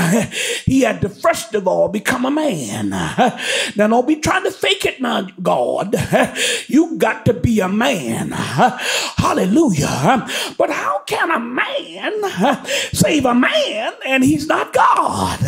he had to first of all become a man. Now, don't be trying to fake it now, God. You got to be a man. Hallelujah. But how can a man save a man and he's not God?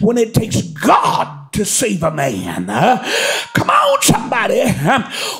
When it takes God to save a man. Come on, somebody.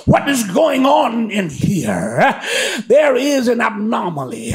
What is going on in here? There is an anomaly.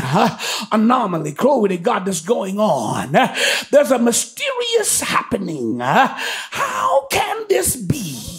Anomaly. Glory to God that's going on. There's a mysterious happening. How can this be?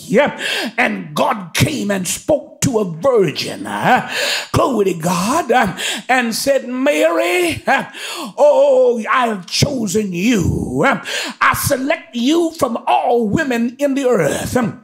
And God came and spoke to a virgin. Uh, glory to God. Um, and said, Mary, uh, oh, I have chosen you. Um, I select you from all women in the earth. Um,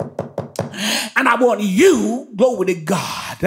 And I want you, glory to God,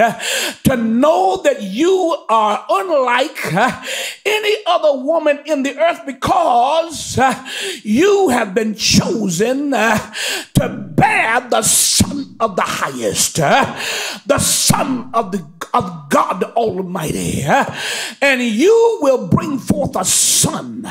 to know that you are unlike uh, any other woman in the earth because uh, you have been chosen uh, to bear the Son of the highest, the Son of the of God Almighty, and you will bring forth a son,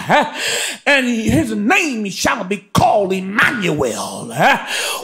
and his name shall be called Emmanuel.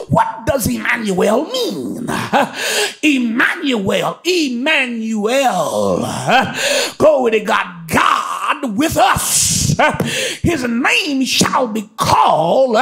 What does Emmanuel mean? Emmanuel, Emmanuel, glory to God, God with us. His name shall be called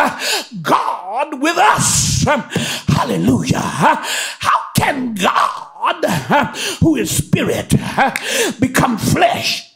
God with us. Hallelujah. How can God, who is spirit, become flesh?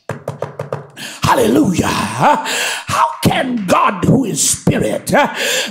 Hallelujah. How can God, who is spirit,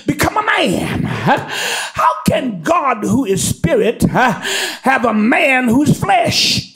become a man? How can God, who is spirit, have a man who's flesh?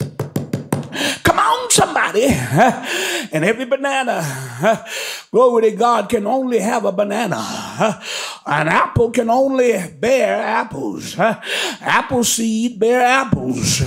And every banana, glory to God, can only have a banana. An apple can only bear apples. Apple seed bear apples.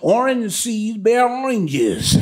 Orange seed bear oranges.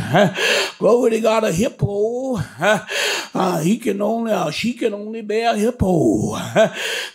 Glory to God, a hippo, uh, he can only, uh, she can only bear a hippo.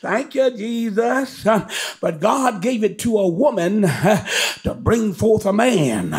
Thank you, Jesus. But God gave it to a woman to bring forth a man.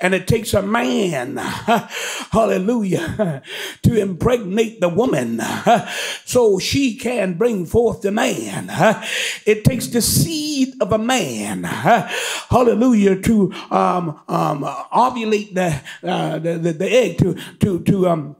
And it takes a man, hallelujah, to impregnate the woman so she can bring forth the man. It takes the seed of a man, hallelujah, to um, um, ovulate the, uh, the, the, the egg, to, to, to, um,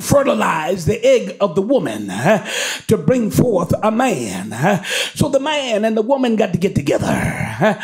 fertilize the egg of the woman uh, to bring forth a man. Uh, so the man and the woman got to get together. Uh,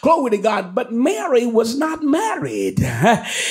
glory to God. But Mary was not married.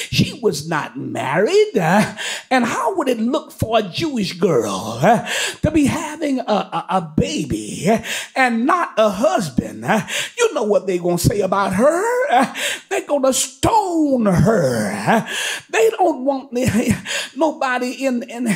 she was not married. and how would it look for a Jewish girl to be having a, a, a, baby and not a husband? you know what they're going to say about her. they're going to stone her. they don't want nobody in, in,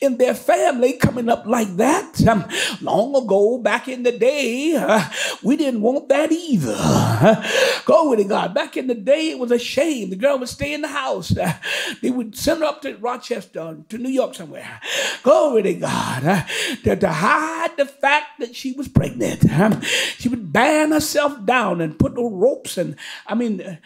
in their family coming up like that. Um, long ago, back in the day, uh, we didn't want that either. Uh, glory to God. Back in the day, it was a shame. The girl would stay in the house. Uh, they would send her up to Rochester, to New York somewhere. Glory to God. Uh, to, to hide the fact that she was pregnant. Um, she would band herself down and put no ropes and, I mean, uh,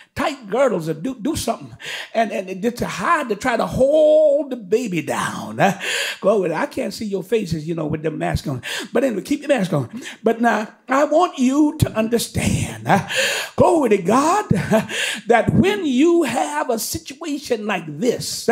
tight girdles and do, do something. And, and just to hide, to try to hold the baby down. Glory, I can't see your faces, you know, with the mask on. But anyway, keep your mask on. But now, I want you to understand, glory to God, that when you have a situation like this,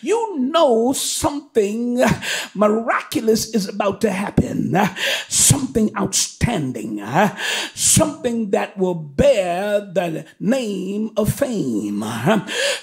you know something miraculous is about to happen, something outstanding, something that will bear the name of fame.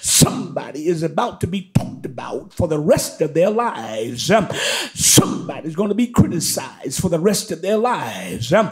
Somebody is about to be talked about for the rest of their lives. Um, somebody's going to be criticized for the rest of their lives. Um,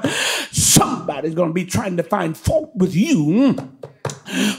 somebody's going to be trying to find fault with you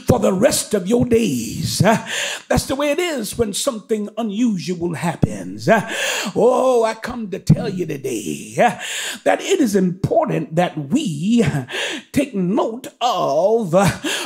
for the rest of your days. Uh, that's the way it is when something unusual happens. Uh, oh, I come to tell you today uh, that it is important that we take note of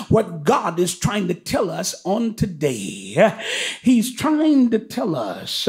what God is trying to tell us on today. He's trying to tell us,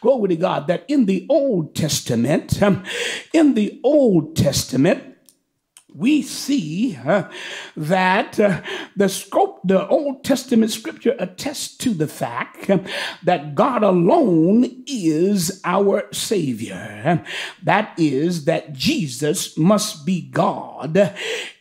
glory to God, that in the Old Testament, um, in the Old Testament, we see uh, that uh, the scope, the Old Testament scripture attests to the fact uh, that God alone is our Savior. That is, that Jesus must be God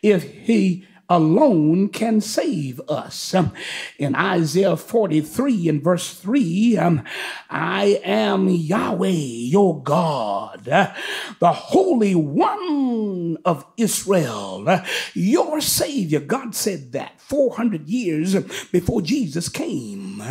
if He alone can save us. Um, in Isaiah 43 and verse 3, um, I am Yahweh, your God, the Holy One of Israel, your Savior. God said that 400 years before Jesus came.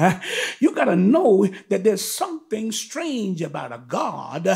You got to know that there's something strange about a God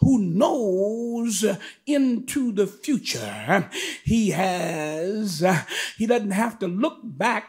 who knows into the future. He has he doesn't have to look back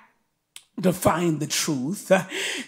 to find the truth.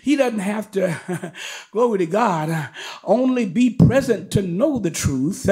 He doesn't have to, glory to God, only be present to know the truth.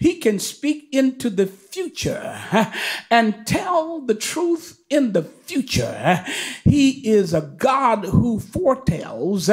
He can speak into the future and tell the truth in the future. He is a God who foretells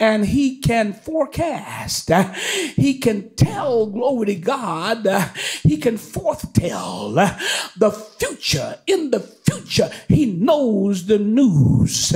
and he can forecast. He can tell, glory to God, he can foretell the future. In the future, he knows the news.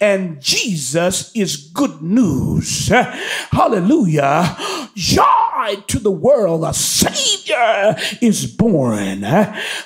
And Jesus is good news. Hallelujah. Joy to the world. A Savior is born.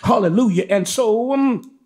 Hallelujah. And so, um,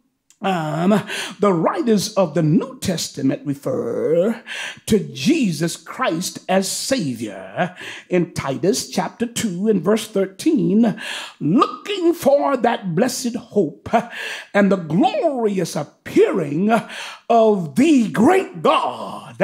um, the writers of the New Testament refer to Jesus Christ as Savior in Titus chapter 2 and verse 13, looking for that blessed hope and the glorious appearing of the great God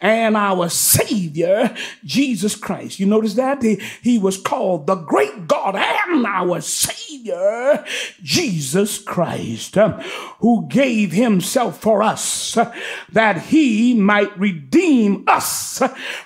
and our Savior, Jesus Christ. You notice that? He, he was called the great God and our Savior, Jesus Christ, um, who gave himself for us uh, that he might redeem us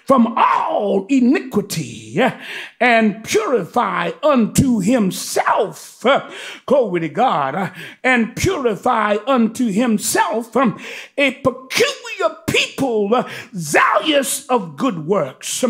from all iniquity uh, and purify unto himself, uh, glory to God, and purify unto himself um, a peculiar people, uh, zealous of good works.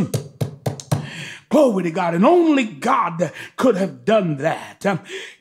Glory to God. And only God could have done that.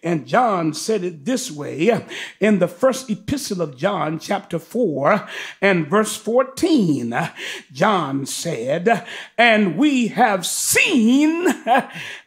And John said it this way uh, in the first epistle of John, chapter 4 and verse 14. Uh, John said, And we have seen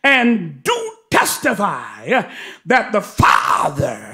and do testify that the Father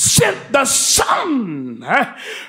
sent the Son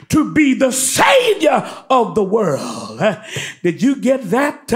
to be the Savior of the world. Did you get that?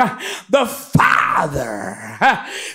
The Father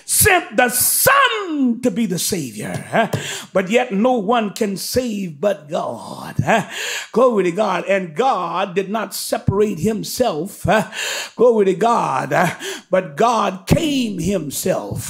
sent the Son to be the Savior, but yet no one can save but God. Eh. Glory to God. And God did not separate Himself. Eh. Glory to God. Eh, but God came Himself.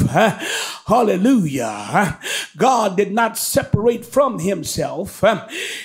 Hallelujah. God did not separate from Himself himself,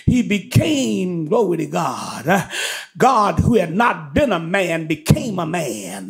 he became, glory to God, God who had not been a man became a man.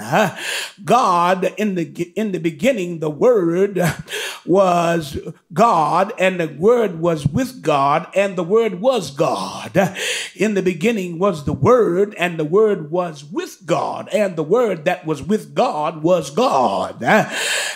God in the in the beginning, the word was God, and the word was with God, and the word was God. In the beginning was the word, and the word was with God, and the word that was with God was God.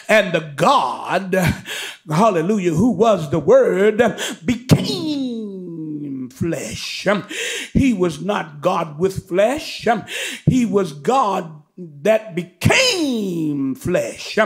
And the God, hallelujah, who was the word, became flesh. He was not God with flesh. He was God that became flesh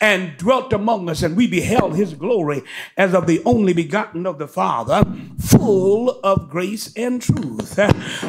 and dwelt among us, and we beheld his glory as of the only begotten of the Father, full of grace and truth.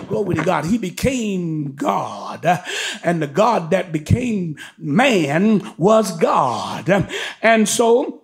Glory to God. He became God, and the God that became man was God. And so,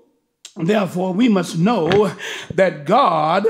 Therefore, we must know that God,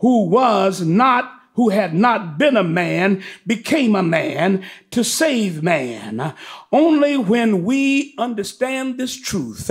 who was not who had not been a man became a man to save man. Only when we understand this truth,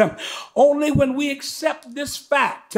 only when we accept this fact,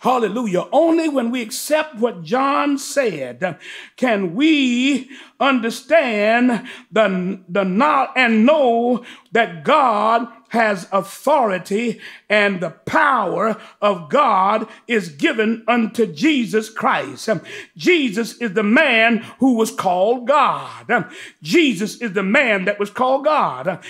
hallelujah, only when we accept what John said, can we understand the, the not and know that God has authority and the power of God is given unto Jesus Christ. Jesus is the man who was called God. Jesus is the man that was called God.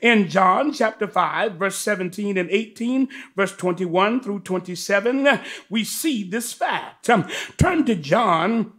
In John chapter 5, verse 17 and 18, verse 21 through 27, we see this fact. Turn to John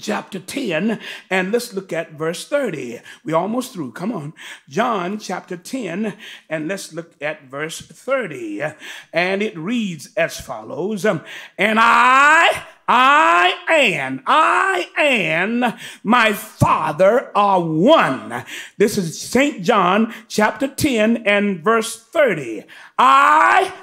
chapter 10 and let's look at verse 30 We're almost through come on john chapter 10 and let's look at verse 30 and it reads as follows um, and i I and I and my Father are one. This is St. John chapter 10 and verse 30. I,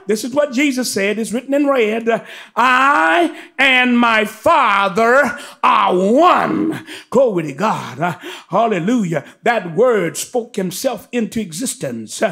this is what Jesus said, is written in red. I and my Father are one. Glory to God. Hallelujah. That word spoke himself into existence.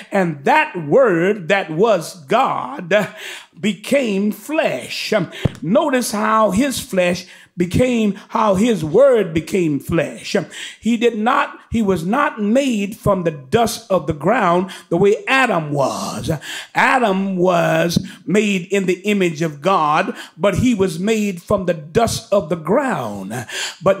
And that word that was God became flesh. Notice how his flesh became how his word became flesh. He did not, he was not made from the dust of the ground the way Adam was. Adam was made in the image of God, but he was made from the dust of the ground. But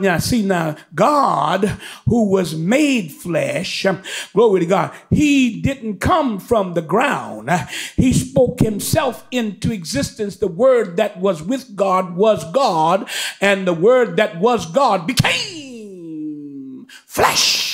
now, see, now, God, who was made flesh, glory to God, he didn't come from the ground. He spoke himself into existence. The word that was with God was God and the word that was God became flesh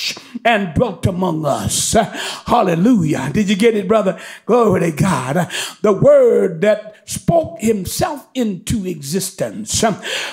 and dwelt among us. Hallelujah. Did you get it, brother? Glory to God. The word that spoke himself into existence,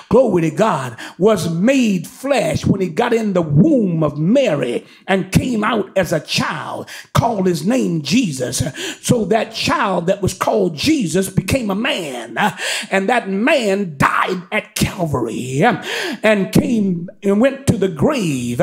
glory to God, was made flesh when he got in the womb of Mary and came out as a child, called his name Jesus. So that child that was called Jesus became a man, and that man died at Calvary and came and went to the grave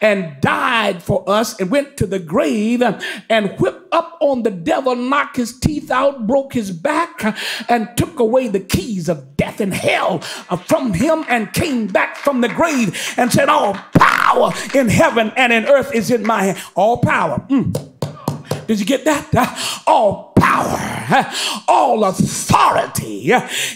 and died for us and went to the grave and whipped up on the devil, knocked his teeth out, broke his back, and took away the keys of death and hell from him and came back from the grave and said, All power in heaven and in earth is in my hand. All power. Mm. Did you get that? All power, all authority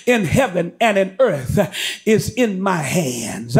in heaven and in earth is in my hands.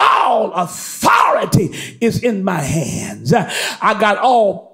All authority is in my hands. I got all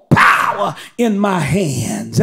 power in my hands.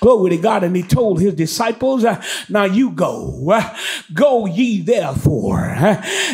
Glory to God. And he told his disciples, Now you go, go ye therefore,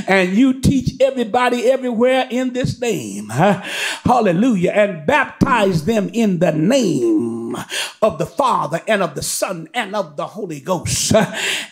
and you teach everybody everywhere in this name. Hallelujah. And baptize them in the name of the Father and of the Son and of the Holy Ghost.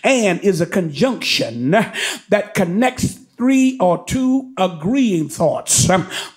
And is a conjunction that connects three or two agreeing thoughts.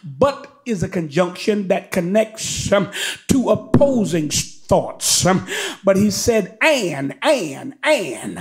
But is a conjunction that connects um, to opposing thoughts. Um, but he said, and, and, and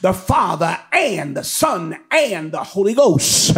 the Father and the Son and the Holy Ghost.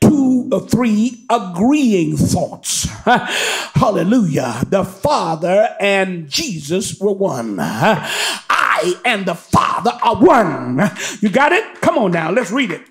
Two or three agreeing thoughts. Hallelujah. The Father and Jesus were one. I and the Father are one. You got it? Come on now, let's read it.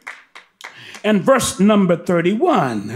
And verse number 31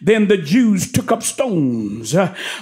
then the Jews took up stones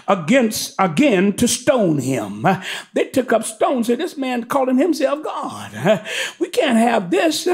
against again to stone him. They took up stones, and this man calling himself God. We can't have this.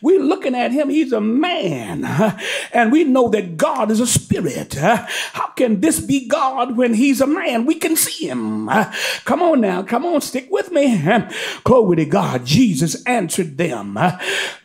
We're looking at him, he's a man, and we know that God is a spirit. How can this be God when he's a man? We can see him. Come on now, come on, stick with me. Glory to God. Jesus answered them,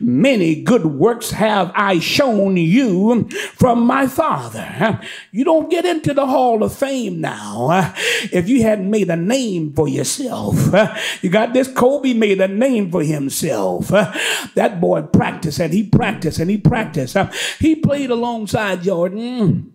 Many good works have I shown you from my Father. You don't get into the Hall of Fame now uh, if you hadn't made a name for yourself. Uh, you got this? Kobe made a name for himself. Uh, that boy practiced and he practiced and he practiced. He played alongside Jordan.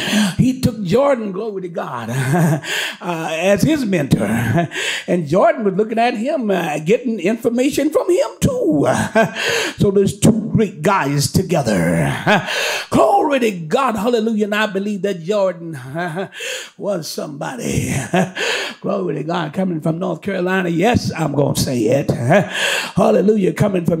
He took Jordan, glory to God, uh, as his mentor. And Jordan was looking at him, uh, getting information from him too. so there's two great guys together. Glory to God, hallelujah. And I believe that Jordan was somebody. Glory to God, coming from North Carolina. Yes, I'm going to say it. Hallelujah, coming from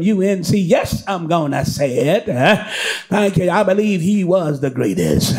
UNC. Yes, I'm going to say it. Thank you. I believe he was the greatest.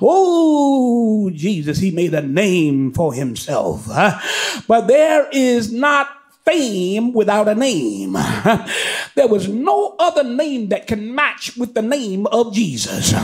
Oh, Jesus, he made a name for himself. But there is not fame without a name. There was no other name that can match with the name of Jesus.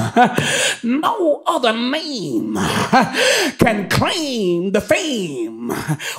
No other name can claim the fame.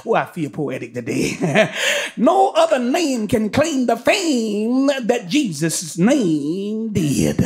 Oh, I feel poetic today. No other name can claim the fame that Jesus' name did.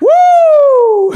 Woo!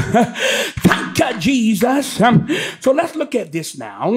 Thank you, Jesus. So let's look at this now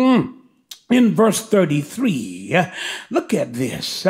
in verse 33 uh, look at this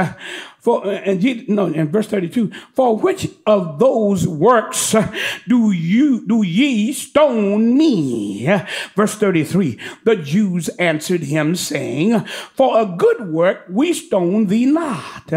for and Je- no in verse 32 for which of those works do you do ye stone me? Verse 33 the jews answered him saying for a good work we stone thee not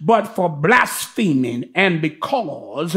but for blaspheming and because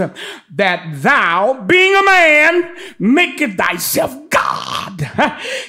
that thou being a man maketh thyself god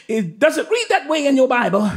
it doesn't read that way in your bible.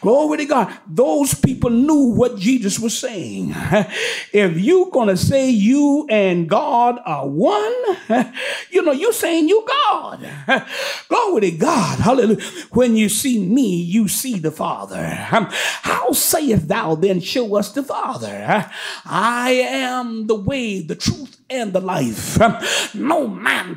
Glory to god. Those people knew what jesus was saying if you're gonna say you and god are one you know you're saying you god. Glory to god. Hallelujah. When you see me you see the father. How sayest thou then show us the father? I am the way the truth and the life. No man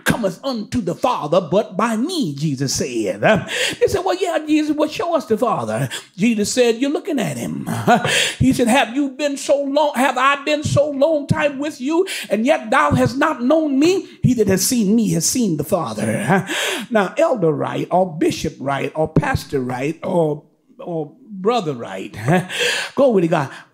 cometh unto the Father but by me, Jesus said. They said, Well, yeah, Jesus, well, show us the Father. Jesus said, You're looking at him. He said, Have you been so long, have I been so long time with you, and yet thou hast not known me? He that has seen me has seen the Father. Now, elder Wright, or bishop Wright, or pastor Wright, or or brother Wright. Glory to God.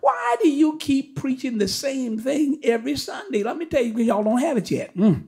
Why do you keep preaching the same thing every Sunday? Let me tell you, y'all don't have it yet. Mm.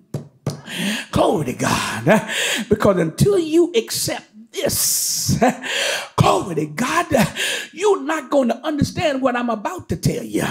Glory to God. Because until you accept this, glory to God, you're not going to understand what I'm about to tell you.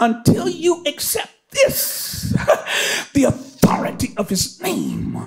Until you accept this, the authority of his name.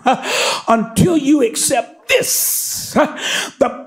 Until you accept this, the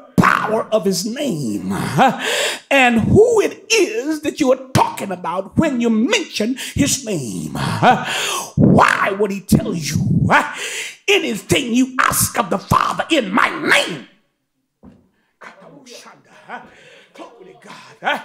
power of his name and who it is that you are talking about when you mention his name. Why would he tell you anything you ask of the Father in my name? Glory God.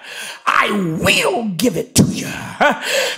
I will give it to you.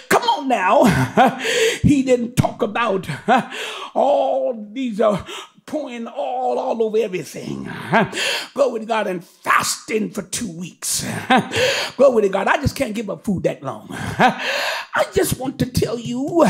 Come on now. He didn't talk about all these uh, pouring all all over everything. Glory to God and fasting for two weeks. Glory to God. I just can't give up food that long. I just want to tell you.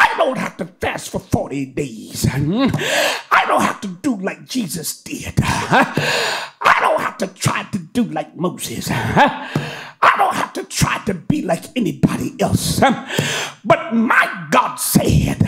I don't have to fast for 40 days. Mm. I don't have to do like Jesus did. I don't have to try to do like Moses. I don't have to try to be like anybody else. But my God said,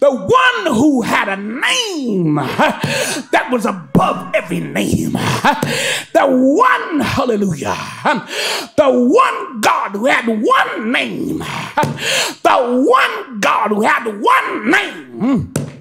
the one who had a name that was above every name, the one, hallelujah, the one God who had one name, the one God who had one name. Hmm.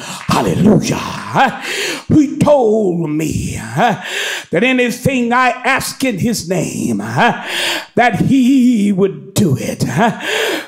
Hallelujah. He told me that anything I ask in his name, that he would do it.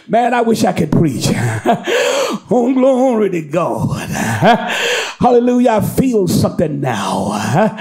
Man, I wish I could preach. Oh, glory to God. Hallelujah. I feel something now.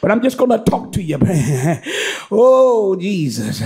But I'm just going to talk to you. Oh, Jesus.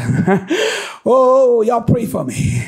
Oh, y'all pray for me.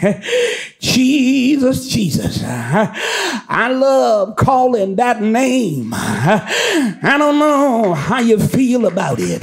Jesus, Jesus. I love calling that name. I don't know how you feel about it,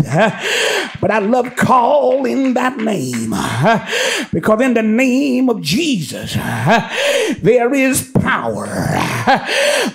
but I love calling that name because in the name of Jesus, there is power.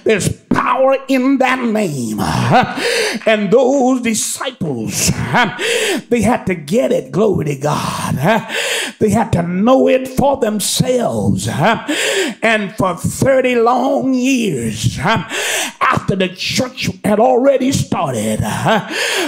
There's power in that name. And those disciples, they had to get it, glory to God. They had to know it for themselves. And for 30 long years, after the church had already started,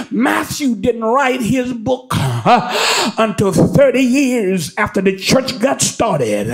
Matthew didn't write his book until 30 years after the church got started.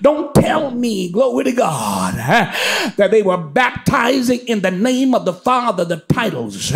Don't tell me, glory to God, that they were baptizing in the name of the Father, the titles,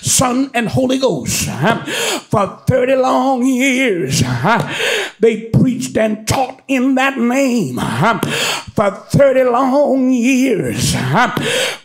Son, and Holy Ghost. For 30 long years, they preached and taught in that name. For 30 long years,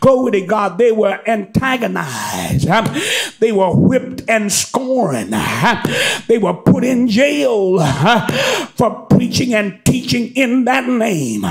glory to God, they were antagonized. They were whipped and scorned. They were put in jail for preaching and teaching in that name.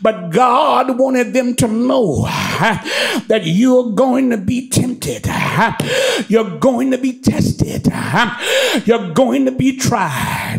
But God wanted them to know that you're going to be tempted. You're going to be tested. You're going to be tried.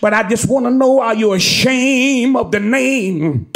But I just want to know are you ashamed of the name?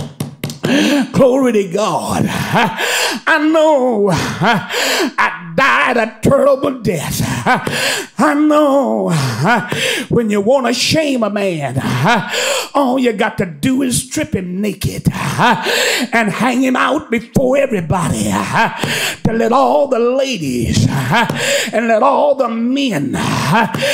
Glory to God. I know I died a terrible death. I know uh, when you want to shame a man, uh, all you got to do is strip him naked uh, and hang him out before everybody to let all the ladies and let all the men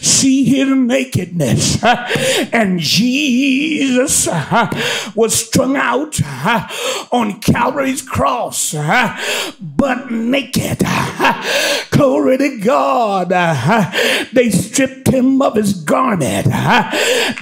see his nakedness. And Jesus was strung out on Calvary's cross, but naked. Glory to God. Uh, they stripped him of his garment.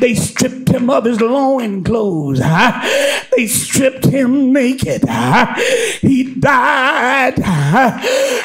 They stripped him of his loin clothes. They stripped him naked. He died.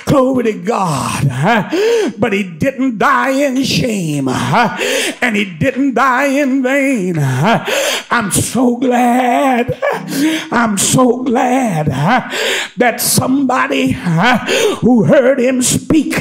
Glory to God. But he didn't die in shame. And he didn't die in vain. I'm so glad. I'm so glad that somebody who heard him speak,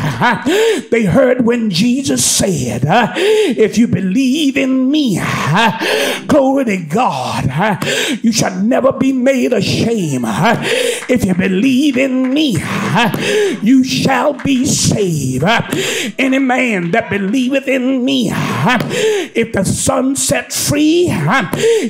they heard when Jesus said, If you believe in me, glory to God, you shall never be made ashamed. If you believe in me, you shall be saved. Any man that believeth in me, if the Son set free,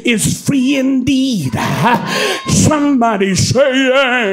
is free indeed. Somebody say,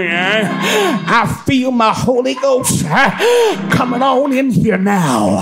I feel my Holy Ghost coming on in here now.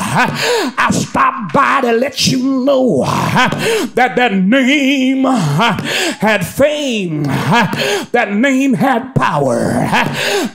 I stopped by to let you know that that name had fame, that name had power,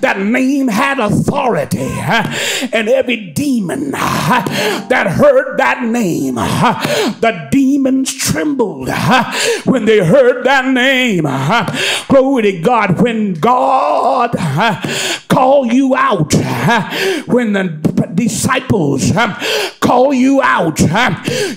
that name had authority, and every demon that heard that name, the demons trembled when they heard that name. Glory to God. When God call you out, when the disciples call you out,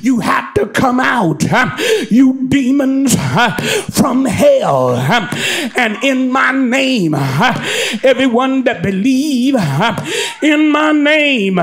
you have to come out. You demons from hell. And in my name, everyone that believe in my name,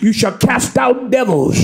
you shall cast out devils.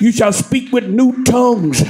You shall speak with new tongues.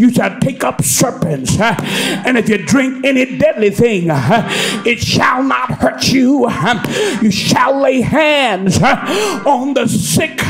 You shall take up serpents. And if you drink any deadly thing, it shall not hurt you. You shall lay hands on the sick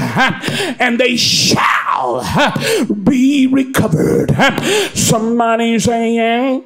and they shall be recovered. Somebody saying,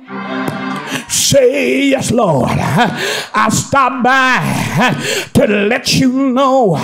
Say yes, Lord. I stop by to let you know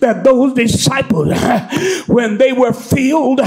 that those disciples, when they were filled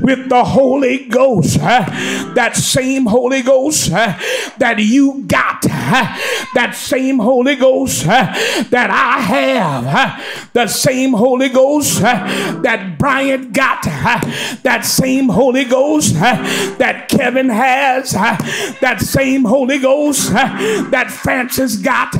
with the Holy Ghost, that same Holy Ghost that you got, that same Holy Ghost that I have, the same Holy Ghost that Brian got, that same Holy Ghost that Kevin has, that same Holy Ghost that Francis got,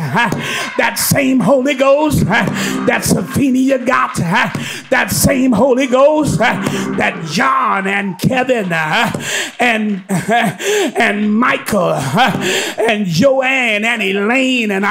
that same Holy Ghost that Sophia got, that same Holy Ghost that John and Kevin and and Michael and Joanne and Elaine and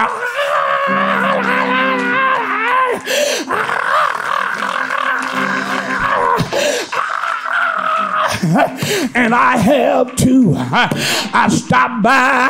and I have too. I stopped by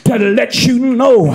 to let you know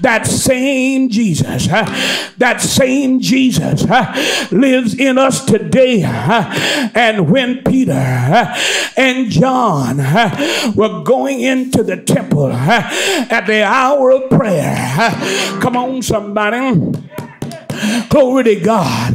that same Jesus, that same Jesus lives in us today. And when Peter and John were going into the temple at the hour of prayer, come on, somebody. Glory to God.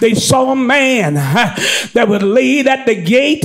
They saw a man that was laid at the gate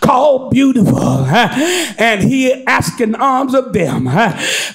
called Beautiful. And he asking alms of them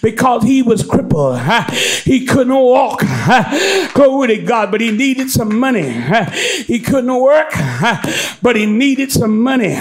because he was crippled. He couldn't walk. Glory to God. But he needed some money. He couldn't work, but he needed some money.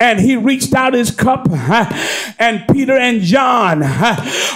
And he reached out his cup, and Peter and John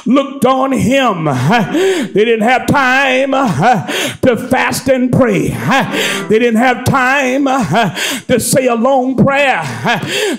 looked on him. They didn't have time to fast and pray. They didn't have time to say a long prayer.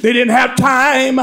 They didn't have time.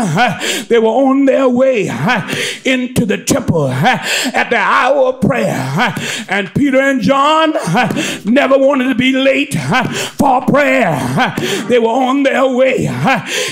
They were on their way into the temple at the hour of prayer. And Peter and John never wanted to be late for prayer. They were on their way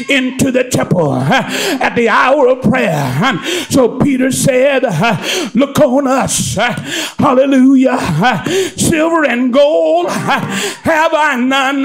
into the temple at the hour of prayer. So Peter said, Look on us. Hallelujah. Silver and gold have I none,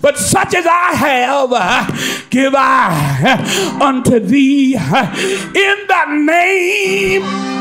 but such as I have give I unto thee in the name.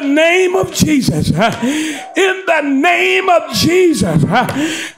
The name of Jesus, in the name of Jesus,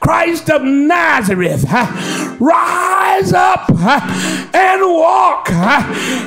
Christ of Nazareth, rise up and walk.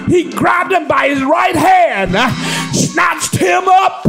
He grabbed him by his right hand, snatched him up,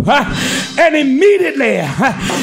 and immediately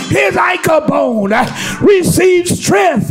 his ankle bone received strength.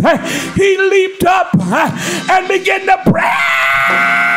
He leaped up and began to praise.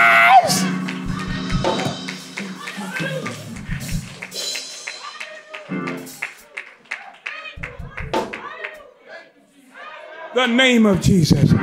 The name of Jesus.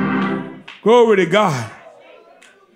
Glory to God.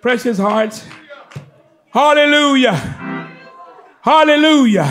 Precious hearts. Hallelujah. Hallelujah.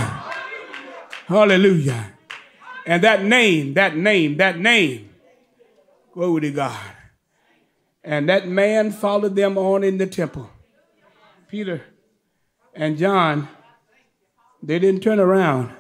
Hallelujah. And that name, that name, that name. Glory to God. And that man followed them on in the temple. Peter and John, they didn't turn around.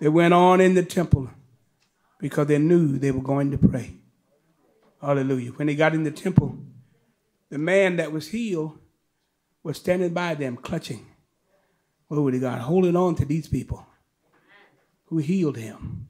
They went on in the temple because they knew they were going to pray. Hallelujah. When they got in the temple, the man that was healed was standing by them, clutching. Glory to God, holding on to these people who healed him.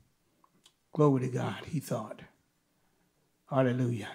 Glory to God, he thought. Hallelujah.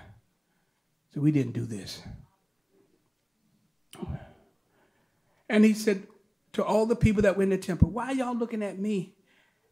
So we didn't do this. And he said to all the people that were in the temple, Why y'all looking at me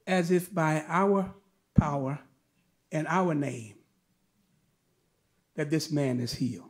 as if by our power and our name that this man is healed.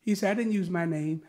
He said, I didn't use my name,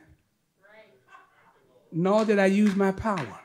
nor did I use my power.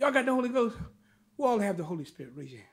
Y'all got the Holy Ghost? Who all have the Holy Spirit? Raise your hand.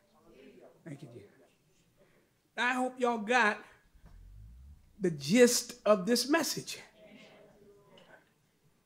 Thank you, Jesus. I hope y'all got the gist of this message.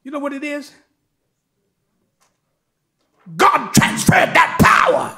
You know what it is? God transferred that power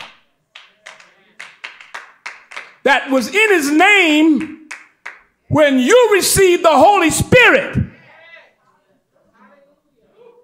that was in his name when you received the Holy Spirit.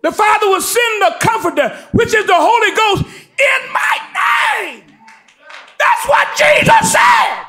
The Father will send the Comforter, which is the Holy Ghost, in my name. That's what Jesus said.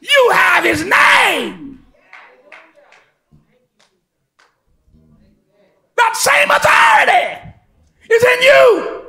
You have his name. That same authority is in you.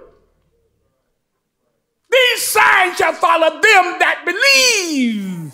These signs shall follow them that believe.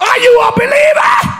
Are you a believer?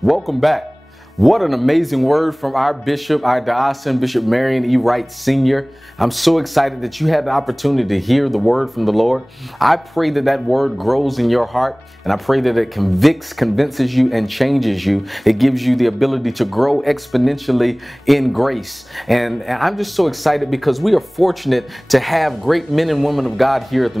Welcome back. What an amazing word from our bishop, our diocesan Bishop Marion E. Wright Sr. I'm so excited that you had the opportunity to hear the word from the Lord. I pray that that word grows in your heart, and I pray that it convicts, convinces you, and changes you. It gives you the ability to grow exponentially in grace. And, and I'm just so excited because we are fortunate to have great men and women of God here at the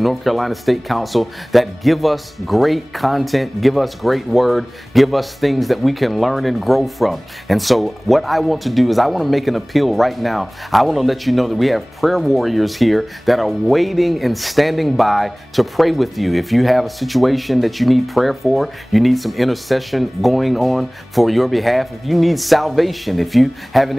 North Carolina State Council that give us great content, give us great word, give us things that we can learn and grow from from. And so, what I want to do is, I want to make an appeal right now. I want to let you know that we have prayer warriors here that are waiting and standing by to pray with you. If you have a situation that you need prayer for, you need some intercession going on for your behalf, if you need salvation, if you haven't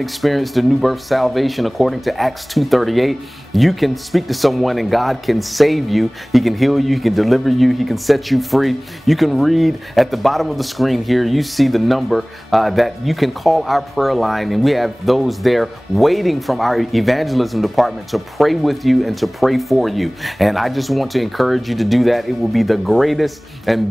experienced the new birth salvation according to Acts 2:38, you can speak to someone and God can save you. He can heal you. He can deliver you. He can set you free. You can read at the bottom of the screen here, you see the number uh, that you can call our prayer line, and we have those there waiting from our evangelism department to pray with you and to pray for you. And I just want to encourage you to do that. It will be the greatest and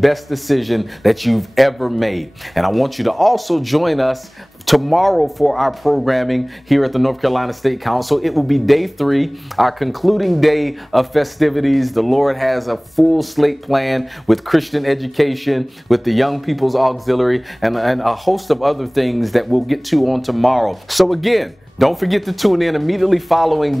best decision that you've ever made. And I want you to also join us tomorrow for our programming here at the North Carolina State Council. It will be day three, our concluding day of festivities. The Lord has a full slate plan with Christian education, with the Young People's Auxiliary, and, and a host of other things that we'll get to on tomorrow. So, again, don't forget to tune in immediately following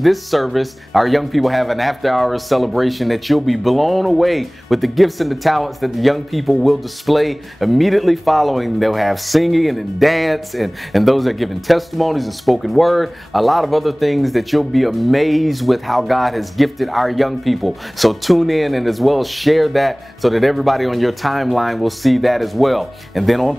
this service. Our young people have an after hours celebration that you'll be blown away with the gifts and the talents that the young people will display immediately following. They'll have singing and dance and, and those are giving testimonies and spoken word, a lot of other things that you'll be amazed with how God has gifted our young people. So tune in and as well share that so that everybody on your timeline will see that as well. And then on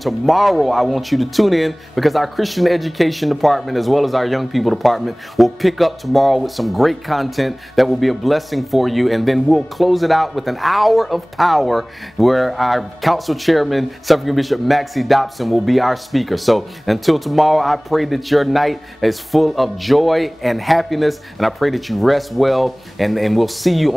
tomorrow, I want you to tune in because our Christian education department as well as our Young People Department will pick up tomorrow with some great content that will be a blessing for you. And then we'll close it out with an hour of power where our council chairman, Suffragan Bishop Maxie Dobson, will be our speaker. So until tomorrow, I pray that your night is full of joy and happiness. And I pray that you rest well. And, and we'll see you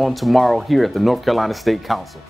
on tomorrow here at the North Carolina State Council.